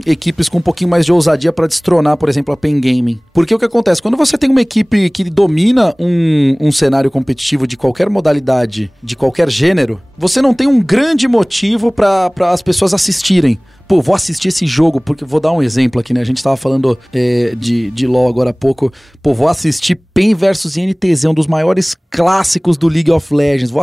equipes com um pouquinho mais de ousadia para destronar, por exemplo, a Pen Gaming. Porque o que acontece? Quando você tem uma equipe que domina um, um cenário competitivo de qualquer modalidade, de qualquer gênero, você não tem um grande motivo para as pessoas assistirem. Pô, vou assistir esse jogo, porque vou dar um exemplo aqui, né? A gente tava falando é, de, de LoL agora há pouco. Pô, vou assistir PEN versus INTZ, um dos maiores clássicos do League of Legends. Vou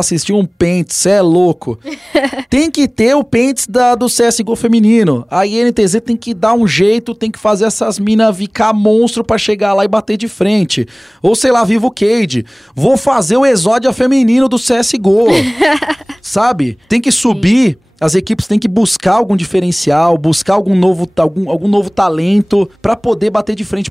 assistir um PEN, cê é louco. tem que ter o Pentes da, do CSGO feminino. A INTZ tem que dar um jeito, tem que fazer essas minas ficar monstro pra chegar lá e bater de frente. Ou sei lá, Vivo Cade. Vou fazer o exódia feminino do CSGO. Sabe? Tem que subir. As equipes têm que buscar algum diferencial, buscar algum novo, algum, algum novo talento pra poder bater de frente.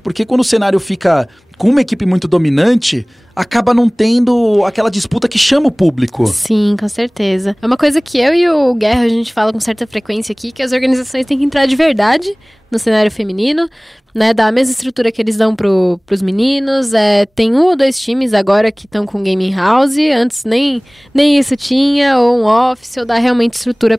Porque quando o cenário fica com uma equipe muito dominante, acaba não tendo aquela disputa que chama o público. Sim, com certeza. É uma coisa que eu e o Guerra a gente fala com certa frequência aqui, que as organizações têm que entrar de verdade no cenário feminino, né? Dar a mesma estrutura que eles dão pro, pros meninos. É, tem um ou dois times agora que estão com gaming house, antes nem, nem isso tinha, ou um office, ou dar realmente estrutura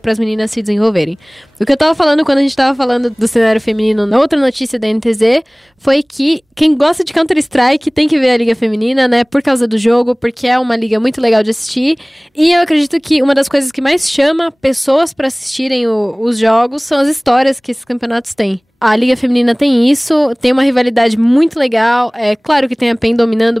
para as meninas se desenvolverem. O que eu tava falando quando a gente tava falando do cenário feminino na outra notícia da NTZ foi que quem gosta de Counter-Strike tem que ver a Liga Feminina, né? Por causa do jogo, porque é uma liga muito legal de assistir. E eu acredito que uma das coisas que mais chama pessoas para assistirem o- os jogos são as histórias que esses campeonatos têm. A Liga Feminina tem isso, tem uma rivalidade muito legal. É claro que tem a PEN dominando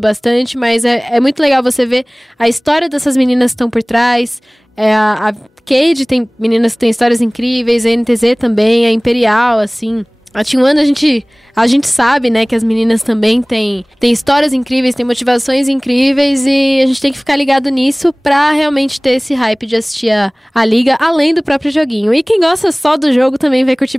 bastante, mas é, é muito legal você ver a história dessas meninas que estão por trás. É, a, a Cade tem meninas que têm histórias incríveis, a NTZ também, a Imperial, assim. A T1 a gente, a gente sabe, né, que as meninas também têm, têm histórias incríveis, têm motivações incríveis e a gente tem que ficar ligado nisso pra realmente ter esse hype de assistir a, a liga, além do próprio joguinho. E quem gosta só do jogo também vai curtir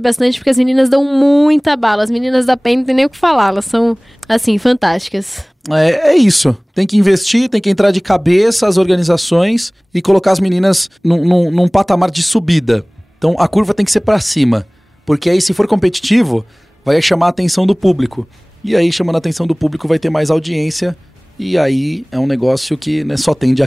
bastante, porque as meninas dão muita bala. As meninas da PEN não tem nem o que falar, elas são, assim, fantásticas. É, é isso. Tem que investir, tem que entrar de cabeça as organizações e colocar as meninas num, num- num patamar de subida. Então a curva tem que ser pra cima. Porque aí, se for competitivo, vai chamar a atenção do público. E aí, chamando a atenção do público, vai ter mais audiência. E aí é um negócio que né, só tende a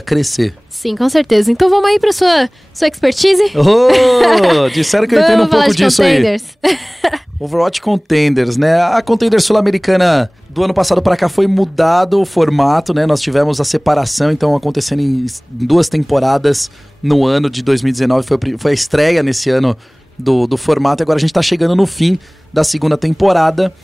crescer. Sim, com certeza. Então vamos aí pra sua, sua expertise? Oh, disseram que eu entendo um pouco disso aí. contenders. Overwatch Contenders, né? A Contender Sul-Americana do ano passado para cá foi mudado o formato, né? Nós tivemos a separação, então acontecendo em duas temporadas no ano de 2019. Foi, foi a estreia nesse ano do, do formato. Agora a gente tá chegando no fim da segunda temporada.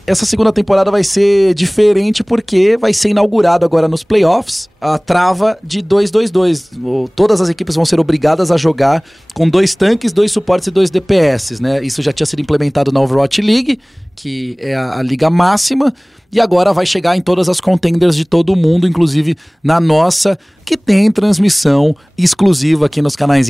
Essa segunda temporada vai ser diferente porque vai ser inaugurado agora nos playoffs a trava de 2-2-2. O- Todas as equipes vão ser obrigadas a jogar com dois tanques, dois suportes e dois DPS, né? Isso já tinha sido implementado na Overwatch League, que é a, a liga máxima, e agora vai chegar em todas as contenders de todo mundo, inclusive na nossa, que tem transmissão exclusiva aqui nos canais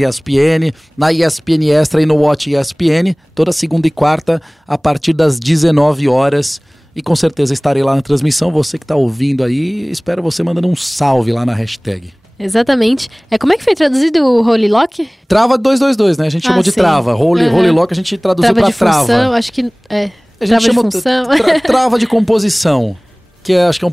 ESPN, na ESPN Extra e no Watch ESPN, toda segunda e quarta, a partir das 19 horas. E com certeza estarei lá na transmissão. Você que está ouvindo aí, espero você mandando um salve lá na hashtag. Exatamente. É, como é que foi traduzido o Holy Lock? Trava 222, né? A gente Ah, chamou de sim. trava. Holy, Uhum. Holy Lock a gente traduziu para de trava. função, acho que é. A gente Trava de chama função. tra- trava de composição, que é, acho que é um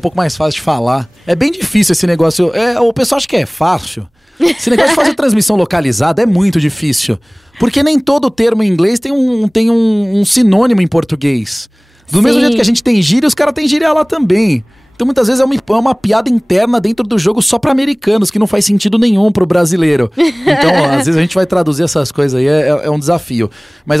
pouco mais fácil de falar. É bem difícil esse negócio. É, o pessoal acha que é fácil. Esse negócio de fazer transmissão localizada é muito difícil. Porque nem todo termo em inglês tem um, tem um, um sinônimo em português. Do mesmo Sim. jeito que a gente tem gíria, os caras têm gíria lá também. Então muitas vezes é uma, é uma piada interna dentro do jogo só pra americanos, que não faz sentido nenhum pro brasileiro. Então, às vezes a gente vai traduzir essas coisas aí, é, é- é um desafio. Mas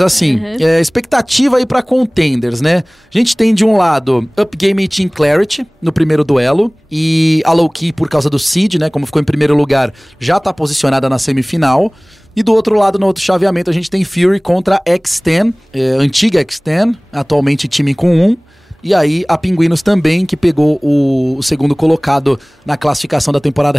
assim, é, expectativa aí pra contenders, né? A gente tem de um lado Up Game e Team Clarity no primeiro duelo, e a Low Key por causa do Seed, né? Como ficou em primeiro lugar, já tá posicionada na semifinal. E do outro lado, no outro chaveamento, a gente tem Fury contra X10, é, antiga X10, atualmente time com 1. E aí, a Pinguinos também, que pegou o, o segundo colocado na classificação da temporada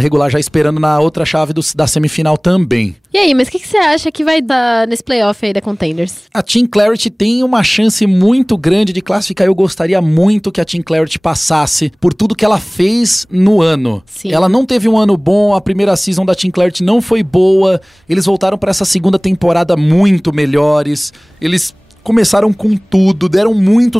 regular, já esperando na outra chave do- da semifinal também. E aí, mas o que, que você acha que vai dar nesse playoff aí da Contenders? A Team Clarity tem uma chance muito grande de classificar. Eu gostaria muito que a Team Clarity passasse por tudo que ela fez no ano. Sim. Ela não teve um ano bom, a primeira season da Team Clarity não foi boa. Eles voltaram para essa segunda temporada muito melhores. Eles começaram com tudo, deram muito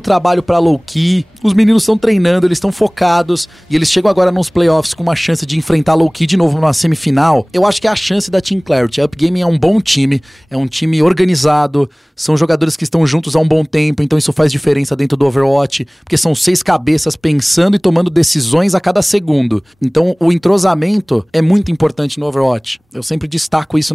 trabalho pra low key. Os meninos estão treinando, eles estão focados e eles chegam agora nos playoffs com uma chance de enfrentar key de novo numa semifinal. Eu acho que é a chance da Team Clarity. A Up Gaming é um bom time, é um time organizado, são jogadores que estão juntos há um bom tempo, então isso faz diferença dentro do Overwatch, porque são seis cabeças pensando e tomando decisões a cada segundo. Então o entrosamento é muito importante no Overwatch. Eu sempre destaco isso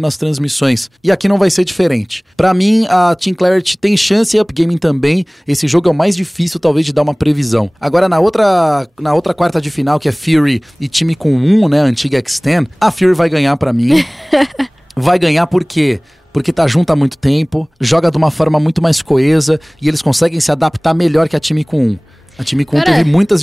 nas transmissões. E aqui não vai ser diferente. Pra mim, a Team Clarity tem chance e Up Gaming também. Esse jogo é o mais difícil, talvez, de dar uma previsão. Agora, na outra, na outra quarta de final, que é Fury e time com um, né? Antiga X10, a Fury vai ganhar pra mim. vai ganhar por quê? Porque tá junto há muito tempo, joga de uma forma muito mais coesa e eles conseguem se adaptar melhor que a time com um. A time com um Cara, teve muitas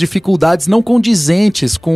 dificuldades não condizentes com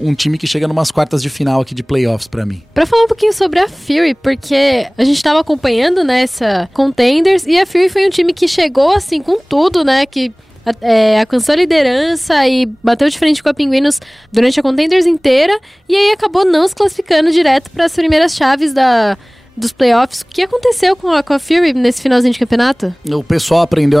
um time que chega numas quartas de final aqui de playoffs pra mim. Pra falar um pouquinho sobre a Fury, porque a gente tava acompanhando nessa Contenders e a Fury foi um time que chegou assim com tudo, né? Que é, alcançou a liderança e bateu de frente com a Pinguinos durante a Contenders inteira. E aí acabou não se classificando direto para as primeiras chaves da, dos playoffs. O que aconteceu com a, com a Fury nesse finalzinho de campeonato? O pessoal aprendeu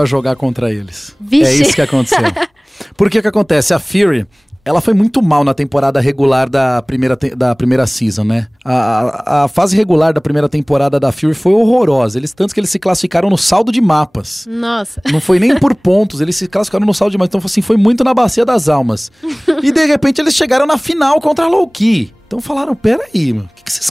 a jogar contra eles. Vixe. É isso que aconteceu. Por que que acontece? A Fury, ela foi muito mal na temporada regular da primeira, da primeira season, né? A, a, a fase regular da primeira temporada da Fury foi horrorosa. Eles tanto que eles se classificaram no saldo de mapas. Nossa. Não foi nem por pontos, eles se classificaram no saldo de mapas. Então, assim, foi muito na bacia das almas. E de repente eles chegaram na final contra a Loki. Então falaram: peraí, mano, o que, que esses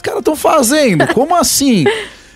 caras estão fazendo? Como assim?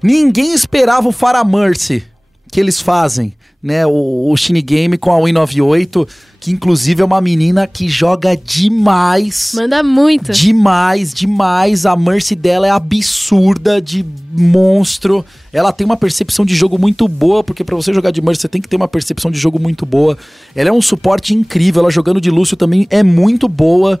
Ninguém esperava o Fara Mercy que eles fazem, né? O, o Shinigami com a Win98, que inclusive é uma menina que joga demais. Manda muito. Demais, demais. A Mercy dela é absurda de monstro. Ela tem uma percepção de jogo muito boa, porque pra você jogar de Mercy você tem que ter uma percepção de jogo muito boa. Ela é um suporte incrível, ela jogando de Lúcio também é muito boa.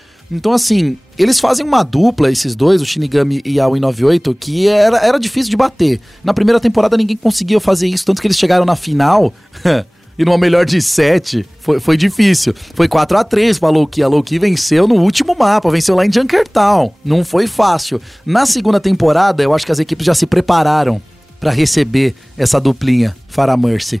Então, assim, eles fazem uma dupla, esses dois, o Shinigami e a Win98, que era, era difícil de bater. Na primeira temporada ninguém conseguia fazer isso, tanto que eles chegaram na final. E numa melhor de sete, foi, foi difícil. Foi 4 a 3 pra Loki. A Loki venceu no último mapa, venceu lá em Junkertown. Não foi fácil. Na segunda temporada, eu acho que as equipes já se prepararam pra receber essa duplinha, Farah Mercy,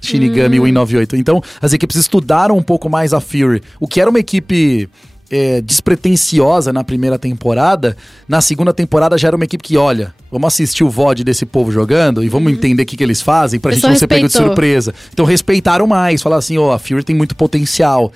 Shinigami e Win98. Então, as equipes estudaram um pouco mais a Fury. O que era uma equipe é, despretensiosa na primeira temporada, na segunda temporada já era uma equipe que, olha, vamos assistir o VOD desse povo jogando e vamos entender o que, que eles fazem pra gente Pessoal não ser pego de respeitou. surpresa. Então respeitaram mais, falaram assim, ó, a Fury tem muito potencial.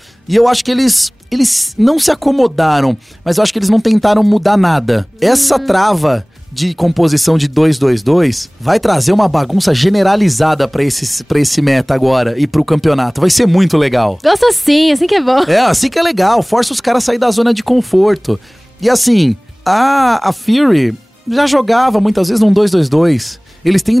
E eu acho que eles eles não se acomodaram, mas eu acho que eles não tentaram mudar nada. Essa trava de composição de 2-2-2 vai trazer uma bagunça generalizada pra esse, pra esse meta agora e pro campeonato. Vai ser muito legal. Gosto assim, assim que é bom. É, assim que é legal, força os caras a sair da zona de conforto. E assim, a, a Fury já jogava muitas vezes num 2-2-2. Eles têm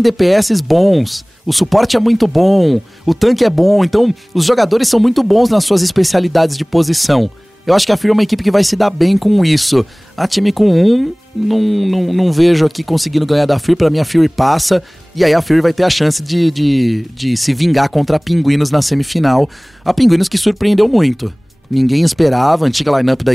DPS bons, o suporte é muito bom, o tanque é bom, então os jogadores são muito bons nas suas especialidades de posição. Eu acho que a Fury é uma equipe que vai se dar bem com isso. A time com um, não, não, não vejo aqui conseguindo ganhar da Fury. Pra mim, a Fury passa. E aí a Fury vai ter a chance de, de, de se vingar contra a Pinguinos na semifinal. A Pinguinos que surpreendeu muito. Ninguém esperava, antiga lineup da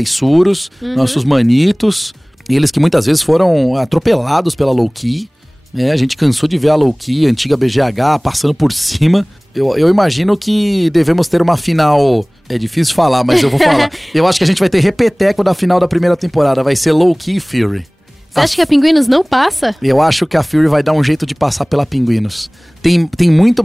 Isurus, nossos manitos. Eles que muitas vezes foram atropelados pela Low-Key. né? a gente cansou de ver a Low-Key, antiga BGH, passando por cima. Eu, eu imagino que devemos ter uma final. É difícil falar, mas eu vou falar. eu acho que a gente vai ter repeteco da final da primeira temporada. Vai ser Low-Key e Fury. Você acha que a Pinguinos não passa? Eu acho que a Fury vai dar um jeito de passar pela Pinguinos. Tem, tem muito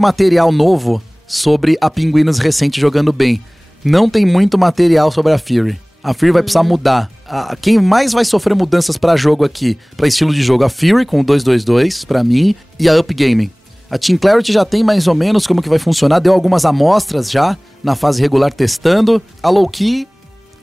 material novo sobre a Pinguinos recente jogando bem. Não tem muito material sobre a Fury. A Fury vai precisar mudar. A- quem mais vai sofrer mudanças pra jogo aqui, pra estilo de jogo? A Fury com o 2-2-2, pra mim, e a Up Gaming. A Team Clarity já tem mais ou menos como que vai funcionar, deu algumas amostras já na fase regular testando. A Low-Key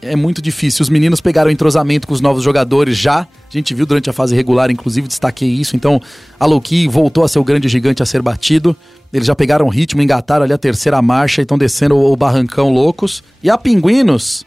é muito difícil. Os meninos pegaram entrosamento com os novos jogadores já. A gente viu durante a fase regular, inclusive, destaquei isso. Então, a Loki voltou a ser o grande gigante a ser batido. Eles já pegaram ritmo, engataram ali a terceira marcha e estão descendo o barrancão loucos. E a Pinguinos,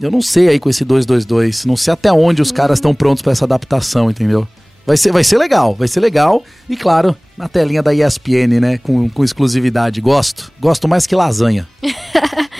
eu não sei aí com esse 2-2-2. Não sei até onde os caras estão prontos para essa adaptação, entendeu? Vai ser, vai ser legal, vai ser legal. E claro, na telinha da ESPN, né? Com, com exclusividade. Gosto. Gosto mais que lasanha.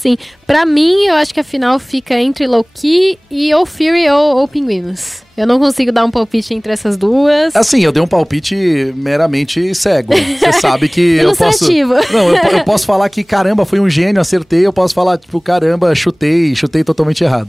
Sim. Pra mim, eu acho que a final fica entre Loki e ou Fury ou, ou Pinguinos. Eu não consigo dar um palpite entre essas duas. Assim, eu dei um palpite meramente cego. Você sabe que eu posso. Não, eu, eu posso falar que caramba, foi um gênio, acertei. Eu posso falar, tipo, caramba, chutei, chutei totalmente errado.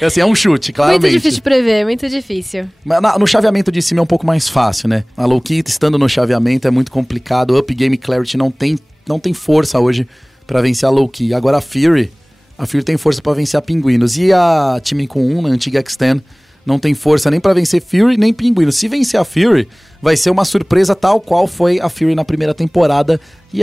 É assim, é um chute, claramente. Muito difícil de prever, muito difícil. Mas na- no chaveamento de cima é um pouco mais fácil, né? A Loki estando no chaveamento é muito complicado. Up Game Clarity não tem, não tem força hoje pra vencer a Loki. Agora a Fury, a Fury tem força pra vencer a Pinguinos. E a time com 1, na antiga Extend, não tem força nem pra vencer Fury nem Pinguinos. Se vencer a Fury, vai ser uma surpresa tal qual foi a Fury na primeira temporada. E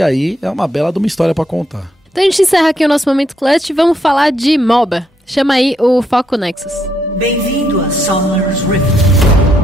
aí é uma bela de uma história pra contar. Então a gente encerra aqui o nosso momento clutch e vamos falar de MOBA. Chama aí o Foco Nexus. Bem-vindo a Summer's Rift.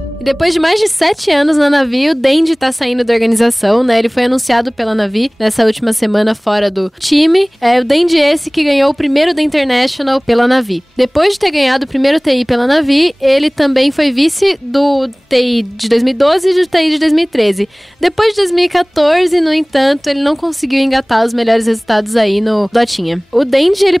E depois de mais de sete anos na Navi, o Dendi tá saindo da organização, né? Ele foi anunciado pela Navi nessa última semana fora do time. É o Dendi esse que ganhou o primeiro da International pela Navi. Depois de ter ganhado o primeiro TI pela Navi, ele também foi vice do TI de 2012 e do TI de 2013. Depois de 2014, no entanto, ele não conseguiu engatar os melhores resultados aí no Dotinha. O Dendi, ele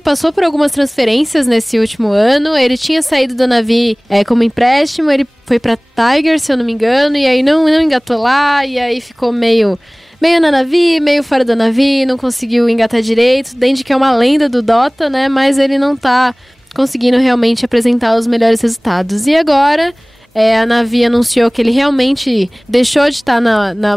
passou por algumas transferências nesse último ano. Ele tinha saído da Navi é, como empréstimo, ele foi pra Tiger, se eu não me engano, e aí não, não engatou lá, e aí ficou meio meio na Navi, meio fora da Navi, não conseguiu engatar direito. Dendi que é uma lenda do Dota, né? Mas ele não tá conseguindo realmente apresentar os melhores resultados. E agora. É, a Navi anunciou que ele realmente deixou de estar na, na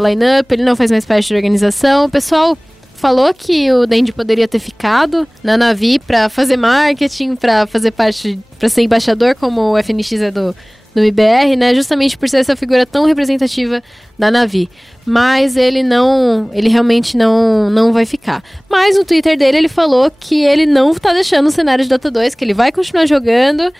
lineup, ele não faz mais parte da organização. O pessoal falou que o Dendi poderia ter ficado na Navi para fazer marketing, para fazer parte, para ser embaixador, como o FNX é do, do IBR, né? Justamente por ser essa figura tão representativa da Navi. Mas ele não, ele realmente não, não vai ficar. Mas no Twitter dele ele falou que ele não tá deixando o cenário de Dota 2, que ele vai continuar jogando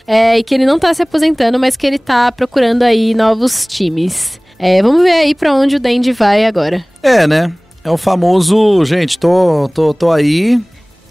é, e que ele não tá se aposentando, mas que ele tá procurando aí novos times. É, vamos ver aí para onde o Dendi vai agora. É, né? É o famoso, gente, tô, tô, tô aí.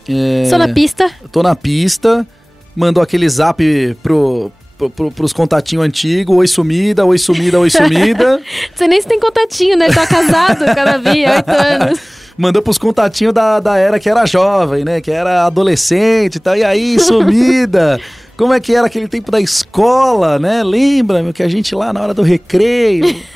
É, Só na pista. Tô na pista. Mandou aquele zap pro, pro, pro, pros contatinhos antigos. Oi sumida, oi sumida, oi sumida. Você nem se tem contatinho, né? Ele tá casado com a Navi, oito anos. Mandou pros contatinhos da, da era que era jovem, né? Que era adolescente e tal. E aí, sumida? Como é que era aquele tempo da escola, né? Lembra, meu, que a gente lá na hora do recreio.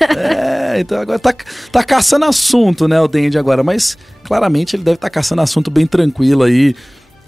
é, então agora tá, tá caçando assunto, né, o Dendi agora. Mas claramente ele deve estar tá caçando assunto bem tranquilo aí.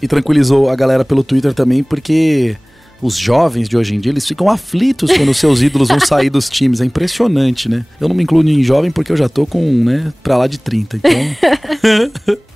E tranquilizou a galera pelo Twitter também, porque os jovens de hoje em dia, eles ficam aflitos quando seus ídolos vão sair dos times. É impressionante, né? Eu não me incluo em jovem porque eu já tô com, né, pra lá de 30, então...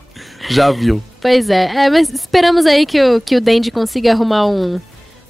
já viu. Pois é. é, mas esperamos aí que o, que o Dendi consiga arrumar um,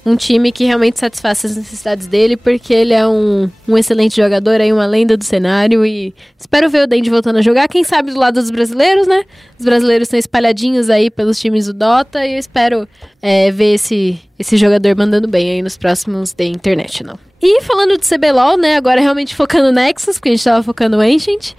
um time que realmente satisfaça as necessidades dele, porque ele é um, um excelente jogador, aí uma lenda do cenário e espero ver o Dendi voltando a jogar, quem sabe do lado dos brasileiros, né? Os brasileiros estão espalhadinhos aí pelos times do Dota e eu espero é, ver esse, esse jogador mandando bem aí nos próximos The International. E falando de CBLOL, né, agora realmente focando no Nexus, porque a gente tava focando no Ancient,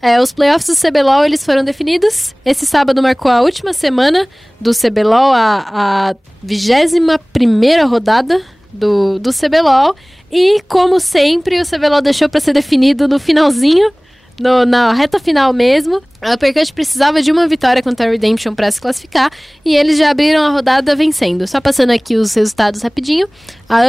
é, os playoffs do CBLOL eles foram definidos. Esse sábado marcou a última semana do CBLOL, a, a 21 rodada do, do CBLOL. E, como sempre, o CBLOL deixou para ser definido no finalzinho, no, na reta final mesmo. A Uppercut precisava de uma vitória contra a Redemption para se classificar e eles já abriram a rodada vencendo. Só passando aqui os resultados rapidinho. A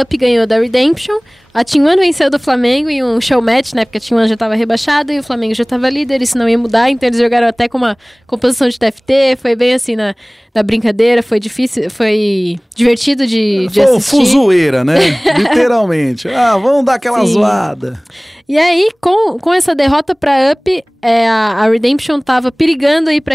Up ganhou da Redemption, a One venceu do Flamengo em um show match, né? Porque a One já estava rebaixada e o Flamengo já estava líder, isso não ia mudar, então eles jogaram até com uma composição de TFT, foi bem assim na, na brincadeira, foi difícil, foi divertido de, de Foi assistir. fuzueira, né? Literalmente. Ah, vamos dar aquela Sim. zoada. E aí, com, com essa derrota pra Up, é, a, a Redemption tava perigando ir pra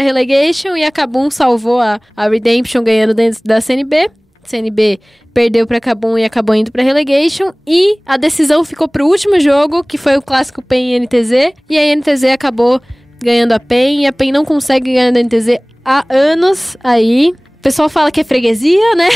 relegation e a Kabum salvou a, a Redemption ganhando dentro da CNB. CNB perdeu pra Kabum e acabou indo pra relegation. E a decisão ficou pro último jogo, que foi o clássico PEN e NTZ. E a NTZ acabou ganhando a PEN e a PEN não consegue ganhar da NTZ há anos aí. O pessoal fala que é freguesia, né?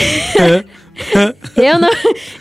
eu, não,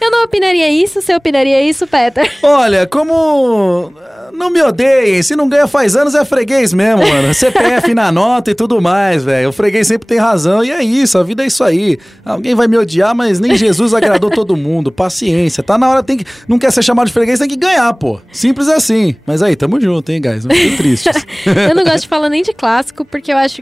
eu não opinaria isso. Você opinaria isso, Peter? Olha, como. Não me odeiem, se não ganha faz anos é freguês mesmo, mano. CPF na nota e tudo mais, velho. O freguês sempre tem razão e é isso, a vida é isso aí. Alguém vai me odiar, mas nem Jesus agradou todo mundo. Paciência, tá na hora, tem que. Não quer ser chamado de freguês, tem que ganhar, pô. Simples assim. Mas aí, tamo junto, hein, guys? Não fiquem tristes. eu não gosto de falar nem de clássico, porque eu acho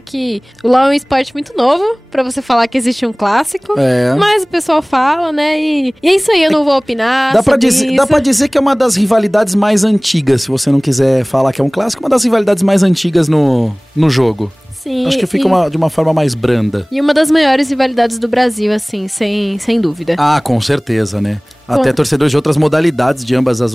que o LoL é um esporte muito novo pra você falar que existe um clássico. É. Mas o pessoal fala, né? E, e é isso aí, eu não vou opinar. Dá pra, sobre dizer, dá pra dizer que é uma das rivalidades mais antigas, se você não quiser falar que é um clássico, uma das rivalidades mais antigas no, no jogo. Sim, Acho que fica e, uma, de uma forma mais branda. e uma das maiores rivalidades do Brasil, assim, sem, sem dúvida. Ah, com certeza, né? Até torcedores de outras modalidades de ambas as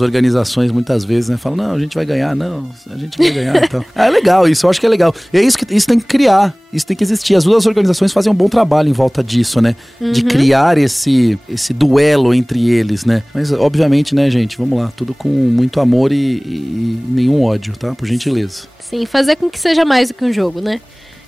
organizações, muitas vezes, né? Falam, não, a gente vai ganhar, não, a gente vai ganhar e tal. Ah, é legal isso, eu acho que é legal. E é isso que isso tem que criar, isso tem que existir. As duas organizações fazem um bom trabalho em volta disso, né? De Uhum. criar esse, esse duelo entre eles, né? Mas, obviamente, né, gente, vamos lá, tudo com muito amor e, e- e nenhum ódio, tá? Por gentileza. Sim, fazer com que seja mais do que um jogo, né?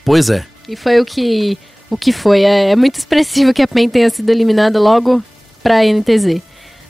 Pois é. E foi o que, o que foi. É, é muito expressivo que a PEN tenha sido eliminada logo pra NTZ,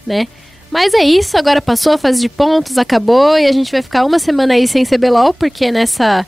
né? Mas é isso, agora passou a fase de pontos, acabou e a gente vai ficar uma semana aí sem CBLOL, porque nessa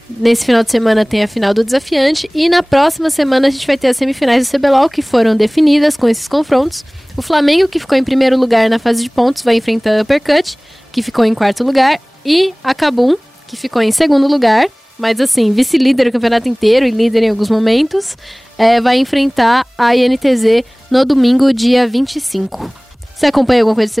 nesse final de semana tem a final do desafiante e na próxima semana a gente vai ter as semifinais do CBLOL que foram definidas com esses confrontos. O Flamengo, que ficou em primeiro lugar na fase de pontos, vai enfrentar a Uppercut, que ficou em quarto lugar, e a Kabum, que ficou em segundo lugar, mas assim, vice-líder o campeonato inteiro e líder em alguns momentos, é, vai enfrentar a INTZ no domingo, dia 25. Você acompanha alguma coisa de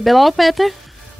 CBLOL, Peter?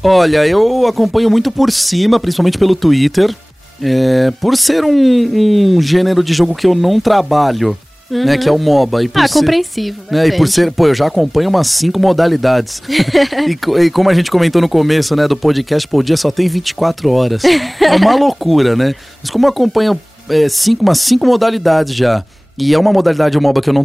Olha, eu acompanho muito por cima, principalmente pelo Twitter. É, por ser um, um gênero de jogo que eu não trabalho, né? Que é o MOBA. E por Ah, ser- compreensível. né, e por ser, pô, eu já acompanho umas cinco modalidades. e, e como a gente comentou no começo, né, do podcast, pô, o dia só tem 24 horas. É uma loucura, né? Mas como eu acompanho é, cinco, umas cinco modalidades já, e é uma modalidade MOBA que eu não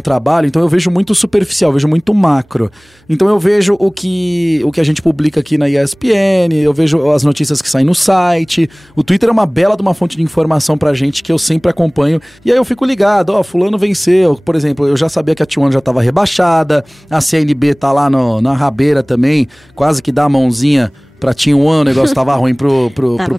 trabalho, então eu vejo muito superficial, vejo muito macro. Então eu vejo o que, o que a gente publica aqui na ESPN, eu vejo as notícias que saem no site. O Twitter é uma bela de uma fonte de informação pra gente que eu sempre acompanho. E aí eu fico ligado, ó, fulano venceu. Por exemplo, eu já sabia que a T1 já tava rebaixada, a CNB tá lá no- na rabeira também, quase que dá a mãozinha pra T1, o negócio tava ruim pro, pro, Tava pro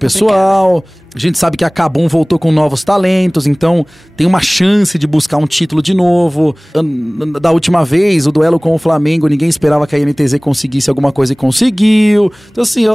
pessoal. A gente sabe que a Kabum voltou com novos talentos, então tem uma chance de buscar um título de novo. Da última vez, o duelo com o Flamengo, ninguém esperava que a NTZ conseguisse alguma coisa e conseguiu. Então, assim, eu,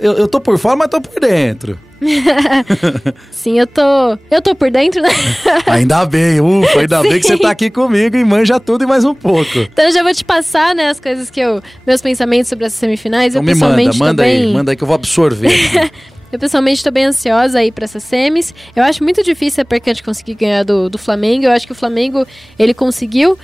eu, eu tô por fora, mas tô por dentro. Sim, eu tô. Eu tô por dentro, né? Ainda bem, ufa, ainda bem que você Sim. tá aqui comigo e manja tudo e mais um pouco. Então eu já vou te passar, né, as coisas que eu. Meus pensamentos sobre essas semifinais. Então eu me manda, manda aí, manda aí que eu vou absorver. Eu pessoalmente tô bem ansiosa aí pra essas semis. Eu acho muito difícil a Percante conseguir ganhar do, do Flamengo. Eu acho que o Flamengo, ele conseguiu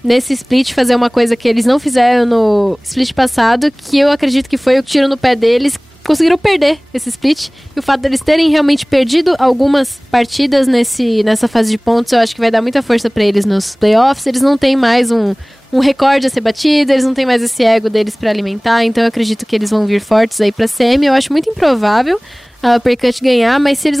nesse split fazer uma coisa que eles não fizeram no split passado, que eu acredito que foi o tiro no pé deles. Conseguiram perder esse split. E o fato deles terem realmente perdido algumas partidas nesse, nessa fase de pontos, eu acho que vai dar muita força pra eles nos playoffs. Eles não têm mais um, um recorde a ser batido, eles não têm mais esse ego deles pra alimentar, então eu acredito que eles vão vir fortes aí pra semi. Eu acho muito improvável a Uppercut ganhar, mas se eles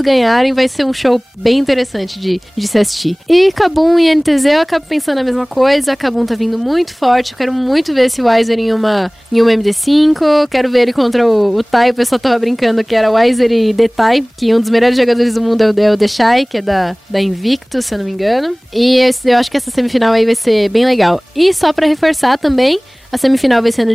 ganharem, vai ser um show bem interessante de, de se assistir. E Kabum e NTZ, eu acabo pensando a mesma coisa. Kabum tá vindo muito forte. Eu quero muito ver esse Wiser em uma, em uma MD5. Quero ver ele contra o, o Tai. O pessoal tava brincando que era Wiser e The Tai, que um dos melhores jogadores do mundo é o, é o que é da, da Invictus, se eu não me engano. E esse- eu acho que essa semifinal aí vai ser bem legal. E só pra reforçar também, a semifinal vai ser no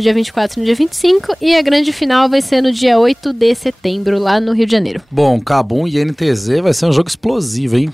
dia 24 e no dia 25 e a grande final vai ser no dia 8 de setembro, lá no Rio de Janeiro. Bom, Cabum e NTZ vai ser um jogo explosivo, hein?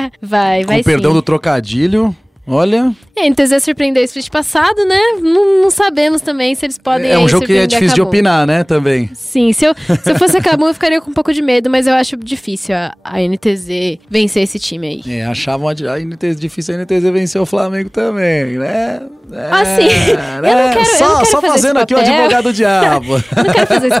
Vai, vai Com perdão sim. do trocadilho. Olha, É, NTZ surpreendeu esse split passado, né? Não, não sabemos também se eles podem é um aí jogo que é difícil de opinar, né, também. Sim, se eu, se eu fosse a Kabum, eu ficaria com um pouco de medo, mas eu acho difícil a, a NTZ vencer esse time aí. É, achavam a, a NTZ difícil a NTZ vencer o Flamengo também, né? É, Ah, sim. Eu não quero- eu só, não quero só fazendo aqui o advogado do diabo. Eu não quero fazer esse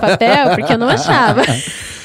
papel, porque eu não achava.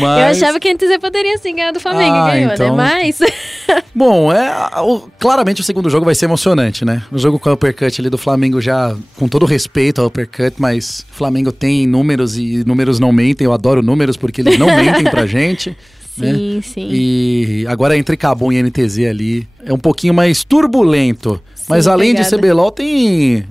Mas... Eu achava que a NTZ poderia sim ganhar do Flamengo, Ah, ganhou, então- né? Mas. Bom, é, o- claramente o segundo jogo vai ser emocionante, né? O jogo com a Uppercut ali do Flamengo já, com todo respeito ao Uppercut, mas o Flamengo tem números e números não mentem. Eu adoro números porque eles não mentem pra gente. né? Sim, sim. E agora entre Cabum e NTZ ali é um pouquinho mais turbulento. Mas além de pegada. CBLOL tem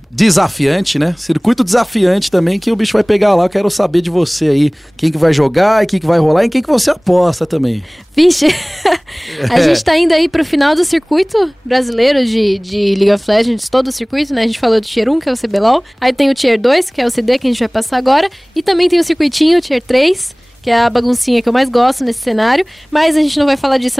desafiante, né? Circuito desafiante também que o bicho vai pegar lá. Eu quero saber de você aí, quem que vai jogar e quem que vai rolar e quem que você aposta também. Vixe, a É. gente tá indo aí pro final do circuito brasileiro de, de League of Legends, todo o circuito, né? A gente falou do Tier 1, que é o CBLOL. Aí tem o Tier 2, que é o CD, que a gente vai passar agora. E também tem o circuitinho, o Tier 3, que é a baguncinha que eu mais gosto nesse cenário. Mas a gente não vai falar disso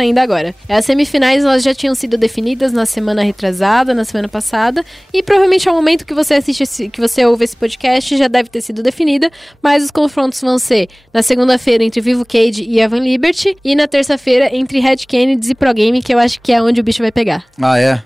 ainda agora. As semifinais, elas já tinham sido definidas na semana retrasada, na semana passada. E provavelmente ao momento que você assiste, esse, que você ouve esse podcast, já deve ter sido definida. Mas os confrontos vão ser na segunda-feira entre Vivo Cage e Evan Liberty. E na terça-feira entre Red Kennedy e Pro Game, que eu acho que é onde o bicho vai pegar. Ah, é?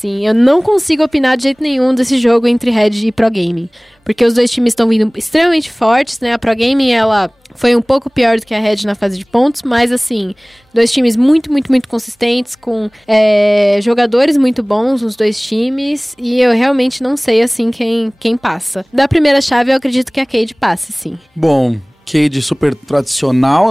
Sim, eu não consigo opinar de jeito nenhum desse jogo entre Red e Pro Gaming. Porque os dois times estão vindo extremamente fortes, né? A Pro Gaming, ela foi um pouco pior do que a Red na fase de pontos, mas assim, dois times muito, muito, muito consistentes, com é, jogadores muito bons nos dois times, e eu realmente não sei, assim, quem, quem passa. Da primeira chave, eu acredito que a Cade passe, sim. Bom, Cade super tradicional,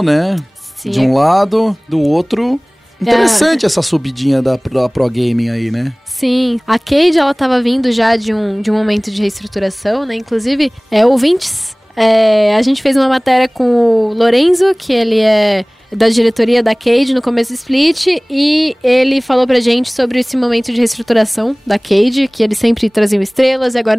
né? Sim, de um lado, do outro, Interessante essa subidinha da, da Pro Gaming aí, né? Sim, a Cade ela tava vindo já de um, de um momento de reestruturação, né? Inclusive, é, ouvintes, é, a gente fez uma matéria com o Lorenzo, que ele é da diretoria da Cade no começo do split e ele falou pra gente sobre esse momento de reestruturação da Cade, que eles sempre traziam estrelas e agora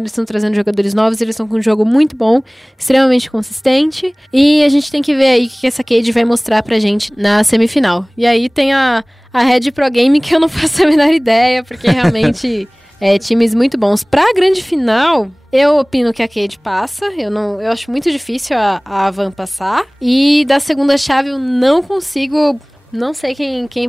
eles estão trazendo jogadores novos, eles estão com um jogo muito bom, extremamente consistente e a gente tem que ver aí o que essa Cade vai mostrar pra gente na semifinal. E aí tem a, a Red Pro Game que eu não faço a menor ideia, porque realmente é times muito bons. Pra grande final, eu opino que a Cade passa. Eu não, eu acho muito difícil a, a Van passar. E da segunda chave eu não consigo não sei quem, quem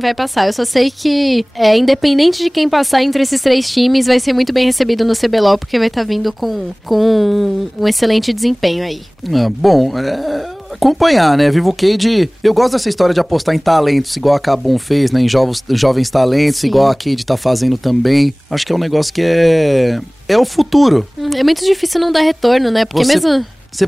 vai passar. Eu só sei que, é, independente de quem passar entre esses três times, vai ser muito bem recebido no CBLOL, porque vai estar tá vindo com, com um excelente desempenho aí. Ah, bom, é acompanhar, né? Vivo Cade, eu gosto dessa história de apostar em talentos, igual a Kabum fez, né? Em jovens, jovens talentos, Sim. igual a Cade tá fazendo também. Acho que é um negócio que é. É o futuro. Hum, É muito difícil não dar retorno, né? Porque Você- mesmo. Você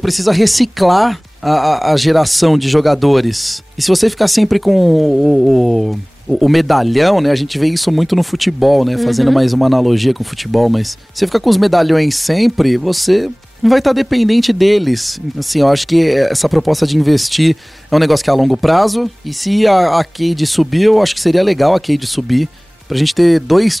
precisa reciclar a, a- a geração de jogadores. E se você ficar sempre com o, o- o- o medalhão, né? A gente vê isso muito no futebol, né? Fazendo mais uma analogia com o futebol, mas você fica com os medalhões sempre, você não vai estar dependente deles. Assim, eu acho que essa proposta de investir é um negócio que é a longo prazo. E se a, a Cade subir, eu acho que seria legal a Cade subir. Pra gente ter dois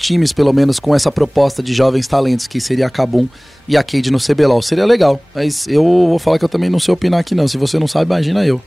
times, pelo menos, com essa proposta de jovens talentos, que seria a Kabum e a Cade no CBLOL. Seria legal. Mas eu vou falar que eu também não sei opinar aqui, não. Se você não sabe, imagina eu.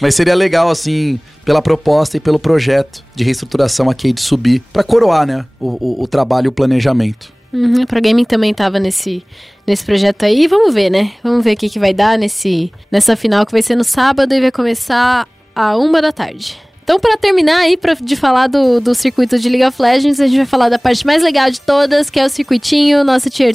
Mas seria legal, assim, pela proposta e pelo projeto de reestruturação a Cade subir, pra coroar, né, o, o, o trabalho e o planejamento. Uhum, a Pro Gaming também tava nesse, nesse projeto aí. Vamos ver, né? Vamos ver o que, que vai dar nesse, nessa final que vai ser no sábado e vai começar a uma da tarde. Então, pra terminar aí pra, de falar do, do circuito de League of Legends, a gente vai falar da parte mais legal de todas, que é o circuitinho, nosso Tier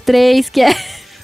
3, que é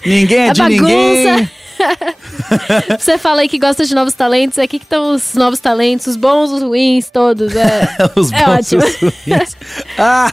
Ninguém é a de bagunça. ninguém. Você fala aí que gosta de novos talentos, aqui que estão os novos talentos, os bons, os ruins, todos. É, Os É bons ótimo. os ruins. Ah!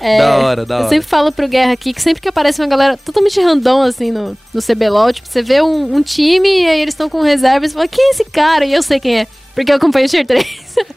é, Da hora, da Eu hora. sempre falo pro Guerra aqui que sempre que aparece uma galera totalmente random, assim, no, no CBLOL, tipo, você vê um, um time e aí eles estão com reserva e você fala, quem é esse cara? E eu sei quem é, porque eu acompanho o Tier 3.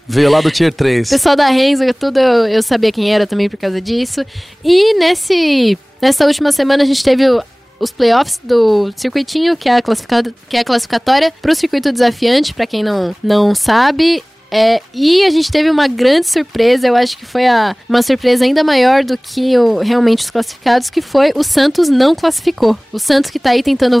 Veio lá do Tier 3. pessoal da Renzo, tudo eu, eu sabia quem era também por causa disso. E nesse, nessa última semana a gente teve o- os playoffs do circuitinho, que é a, classificada, que é a classificatória pro circuito desafiante, pra quem não, não sabe. É, e a gente teve uma grande surpresa, eu acho que foi a, uma surpresa ainda maior do que o, realmente os classificados, que foi o Santos não classificou. O Santos que tá aí tentando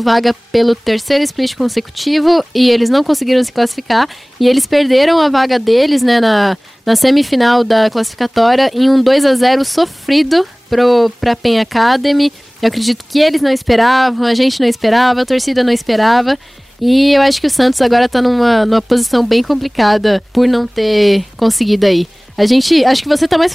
vaga pelo terceiro split consecutivo e eles não conseguiram se classificar e eles perderam a vaga deles, né, na, na semifinal da classificatória em um 2 a 0 sofrido pro, pra PEN Academy. Eu acredito que eles não esperavam, a gente não esperava, a torcida não esperava. E eu acho que o Santos agora tá numa, numa posição bem complicada por não ter conseguido aí. A gente, acho que você tá mais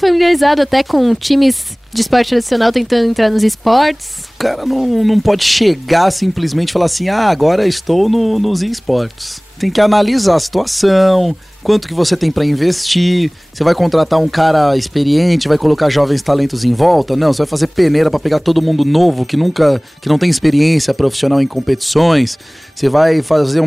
familiarizado até com times de esporte tradicional tentando entrar nos esportes. O cara não, não pode chegar simplesmente e falar assim, ah, agora estou no, nos esportes. Tem que analisar a situação, quanto que você tem pra investir. Você vai contratar um cara experiente, vai colocar jovens talentos em volta? Não, você vai fazer peneira pra pegar todo mundo novo que nunca, que não tem experiência profissional em competições. Você vai fazer um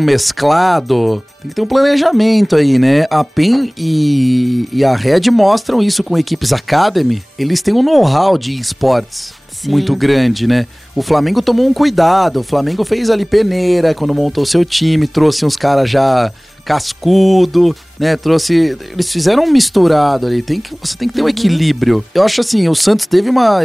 mesclado. Tem que ter um planejamento aí, né? A PEN e, e a Red mostram isso com equipes Academy. Eles têm um know-how de esportes Sim. muito grande, né? O Flamengo tomou um cuidado. O Flamengo fez ali peneira quando montou seu time, trouxe uns caras já cascudo, né? Trouxe, eles fizeram um misturado ali. Tem que você tem que ter um equilíbrio. Eu acho assim, o Santos teve uma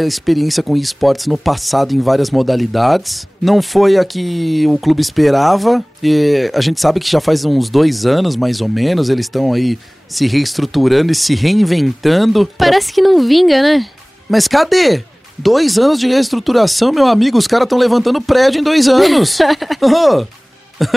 experiência com esportes no passado em várias modalidades. Não foi a que o clube esperava. E a gente sabe que já faz uns dois anos, mais ou menos, eles estão aí se reestruturando e se reinventando. Parece que não vinga, né? Mas cadê? Dois anos de reestruturação, meu amigo. Os caras estão levantando prédio em dois anos. Ô.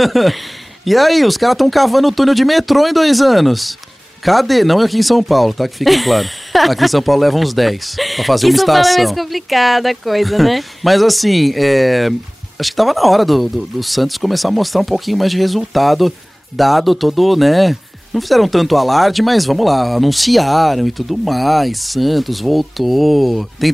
e aí, os caras estão cavando o túnel de metrô em dois anos. Cadê? Não é aqui em São Paulo, tá? Que fique claro. Aqui em São Paulo leva uns 10 pra fazer uma São Paulo é mais estação. complicada a coisa, né? Mas assim, é, acho que tava na hora do, do, do Santos começar a mostrar um pouquinho mais de resultado, dado todo, né? Não fizeram tanto alarde, mas vamos lá, anunciaram e tudo mais. Santos voltou. Tem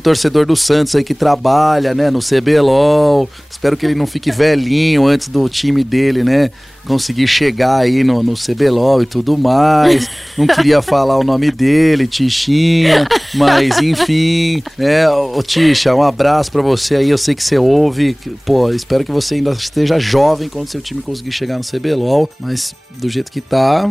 torcedor do Santos aí que trabalha, né, no CBLOL. Espero que ele não fique velhinho antes do time dele, né, conseguir chegar aí no, no CBLOL e tudo mais. Não queria falar o nome dele, Tichinha, mas enfim, né? Ô Ticha, um abraço pra você aí, eu sei que você ouve. Pô, espero que você ainda esteja jovem quando seu time conseguir chegar no CBLOL, mas do jeito que tá,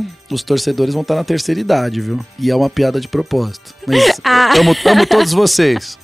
os torcedores vão estar na terceira idade, viu? E é uma piada de propósito. Mas Ah. amo, amo todos vocês.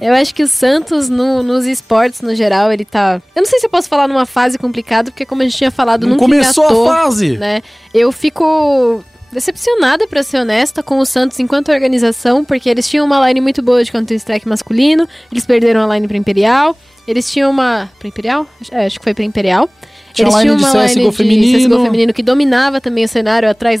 Eu acho que o Santos, no- nos esportes no geral, ele tá. Eu não sei se eu posso falar numa fase complicada, porque como a gente tinha falado, Não nunca começou a fase! né? Eu fico decepcionada, pra ser honesta, com o Santos enquanto organização, porque eles tinham uma line muito boa de Counter-Strike masculino, eles perderam a line pra Imperial, eles tinham uma... Pra Imperial? É, acho que foi pra Imperial. Tinha eles tinham de uma CSGO line de. CSGO feminino que dominava também o cenário atrás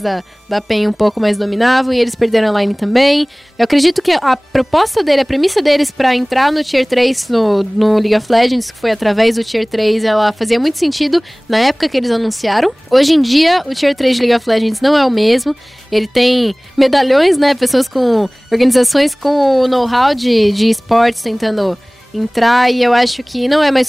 da, da PEN um pouco, mas dominavam, e eles perderam a line também. Eu acredito que a proposta dele, a premissa deles pra entrar no Tier 3 no, no League of Legends, que foi através do Tier 3, ela fazia muito sentido na época que eles anunciaram. Hoje em dia, o Tier 3 de League of Legends não é o mesmo. Ele tem medalhões, né? Pessoas com. organizações com o know-how de, de esportes tentando entrar, e eu acho que não é mais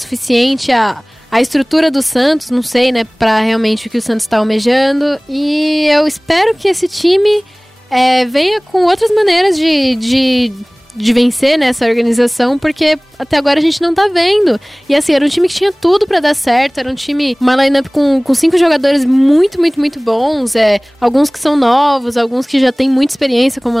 suficiente a. A estrutura do Santos, não sei, né, pra realmente o que o Santos tá almejando. E eu espero que esse time é, venha com outras maneiras de, de, de vencer nessa organização, porque até agora a gente não tá vendo. E assim, era um time que tinha tudo pra dar certo, era um time, uma lineup com, com cinco jogadores muito, muito, muito bons, é, alguns que são novos, alguns que já têm muita experiência, como o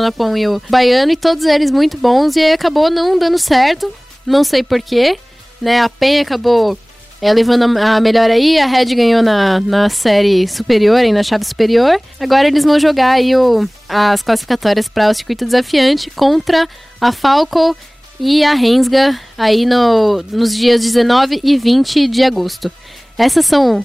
Napon e o Baiano, e todos eles muito bons, e aí acabou não dando certo, não sei porquê, né, a PEN acabou é, levando a, melhor aí, a Red ganhou na, na série superior, aí na chave superior. Agora eles vão jogar aí o, as classificatórias para o circuito desafiante contra a Falco e a Rensga aí no, nos dias 19 e 20 de agosto. Essas são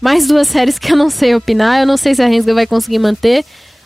mais duas séries que eu não sei opinar. Eu não sei se a Rensga vai conseguir manter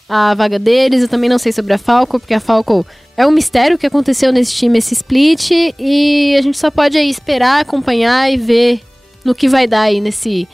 a vaga deles. Eu também não sei sobre a Falco, porque a Falco é um mistério que aconteceu nesse time, esse split. E a gente só pode aí esperar, acompanhar e ver no que vai dar aí nesse,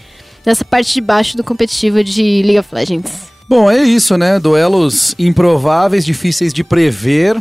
nessa parte de baixo do competitivo de League of Legends. Bom, é isso, né? Duelos improváveis, difíceis de prever.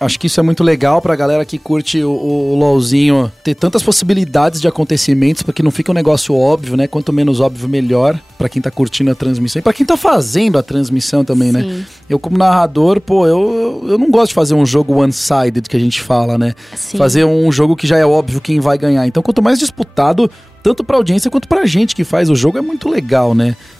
Acho que isso é muito legal pra galera que curte o, o LoLzinho ter tantas possibilidades de acontecimentos, porque não fica um negócio óbvio, né? Quanto menos óbvio, melhor pra quem tá curtindo a transmissão e pra quem tá fazendo a transmissão também, né? Sim. Eu, como narrador, pô, eu, eu não gosto de fazer um jogo one-sided que a gente fala, né? Sim. Fazer um jogo que já é óbvio quem vai ganhar. Então, quanto mais disputado, tanto pra audiência quanto pra gente que faz o jogo, é muito legal, né?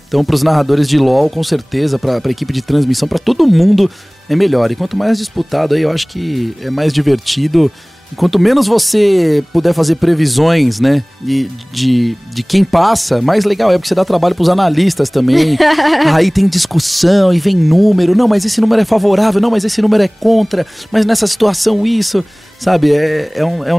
Então, pros narradores de LoL, com certeza, pra, pra equipe de transmissão, pra todo mundo é melhor. E quanto mais disputado aí, eu acho que é mais divertido. E quanto menos você puder fazer previsões, né, de, de, de quem passa, mais legal é, porque você dá trabalho pros analistas também. Aí tem discussão e vem número. Não, mas esse número é favorável. Não, mas esse número é contra. Mas nessa situação, isso. Sabe, é, é, um, é um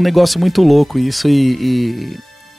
negócio muito louco isso. E, e,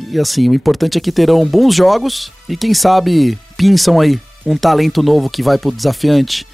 e assim, o importante é que terão bons jogos. E quem sabe pinçam aí um talento novo que vai pro desafiante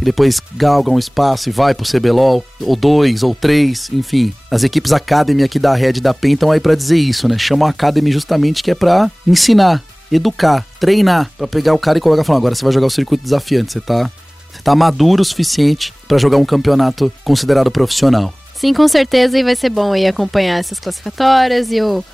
e depois galga um espaço e vai pro CBLOL, ou dois, ou três, enfim. As equipes Academy aqui da Red da PEN estão aí pra dizer isso, né? Chamam a Academy justamente que é pra ensinar, educar, treinar, pra pegar o cara e colocar falando, agora você vai jogar o circuito desafiante, você tá, você tá maduro o suficiente pra jogar um campeonato considerado profissional. Sim, com certeza, e vai ser bom aí acompanhar essas classificatórias e o,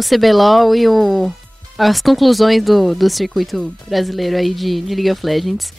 o CBLOL e o, as conclusões do, do circuito brasileiro aí de, de League of Legends.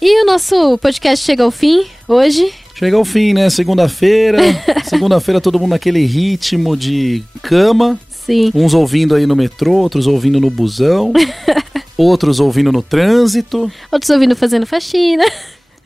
E o nosso podcast chega ao fim hoje. Chega ao fim, né? Segunda-feira. Segunda-feira todo mundo naquele ritmo de cama. Sim. Uns ouvindo aí no metrô, outros ouvindo no busão, outros ouvindo no trânsito, Outros ouvindo fazendo faxina.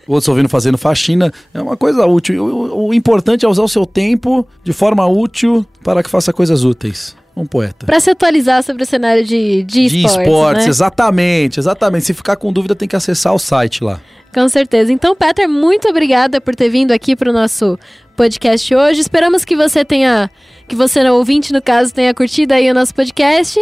outros ouvindo fazendo faxina. É uma coisa útil. O, o- o importante é usar o seu tempo de forma útil para que faça coisas úteis. Um poeta. Pra se atualizar sobre o cenário de, de, De esportes, esportes, né? exatamente, exatamente. Se ficar com dúvida, tem que acessar o site lá. Com certeza. Então, Peter, muito obrigada por ter vindo aqui para o nosso podcast hoje. Esperamos que você tenha, que você, ouvinte, no caso, tenha curtido aí o nosso podcast.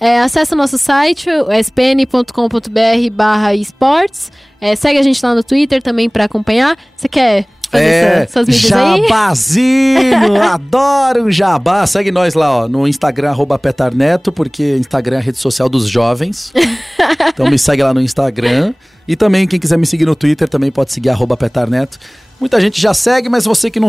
É, acesse o nosso site, spn.com.br barra esportes. É, segue a gente lá no Twitter também para acompanhar. Você quer fazer É, mídias aí? jabazinho, adoro o jabá. Segue nós lá, ó, no Instagram, arroba Petarneto, porque Instagram é a rede social dos jovens. então me segue lá no Instagram. E também, quem quiser me seguir no Twitter, também pode seguir arroba petarneto. Muita gente já segue, mas você que não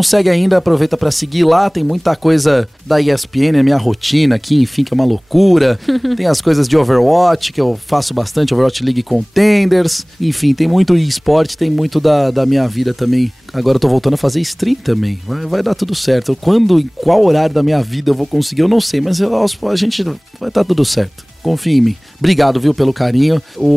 segue ainda, aproveita para seguir lá. Tem muita coisa da ESPN, a minha rotina aqui, enfim, que é uma loucura. tem as coisas de Overwatch, que eu faço bastante, Overwatch League Contenders. Enfim, tem muito esporte, tem muito da, da minha vida também. Agora eu tô voltando a fazer stream também. Vai, vai dar tudo certo. Quando, em qual horário da minha vida eu vou conseguir, eu não sei, mas eu, a gente vai dar tudo certo. Confia em mim. Obrigado, viu, pelo carinho. O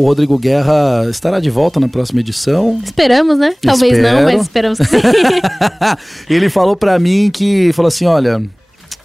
Rodrigo Guerra estará de volta na próxima edição. Esperamos, né? Talvez Espero. não, mas esperamos que sim. Ele falou pra mim que falou assim: olha.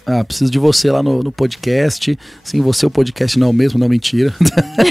Ah, preciso de você lá no, no podcast. Sim, você o podcast não é o mesmo, não mentira.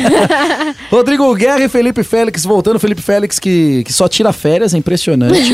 Rodrigo Guerra e Felipe Félix voltando. Felipe Félix que, que só tira férias, é impressionante.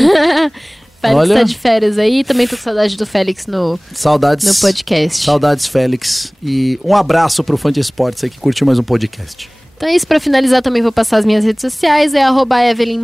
Félix Olha. tá de férias aí. Também tô com saudade do Félix no, Saudades. no podcast. Saudades, Félix. E um abraço pro fã de esportes aí que curtiu mais um podcast. Então é isso, pra finalizar também vou passar as minhas redes sociais, é arroba Evelyn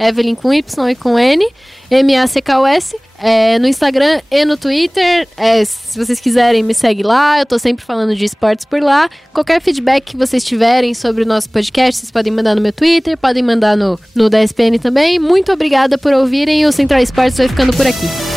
Evelyn com Y e com N, M-A-C-K-O-S, é, no Instagram e no Twitter, é, se vocês quiserem me segue lá, eu tô sempre falando de esportes por lá, qualquer feedback que vocês tiverem sobre o nosso podcast, vocês podem mandar no meu Twitter, podem mandar no, no da SPN também, muito obrigada por ouvirem, o Central Esportes vai ficando por aqui.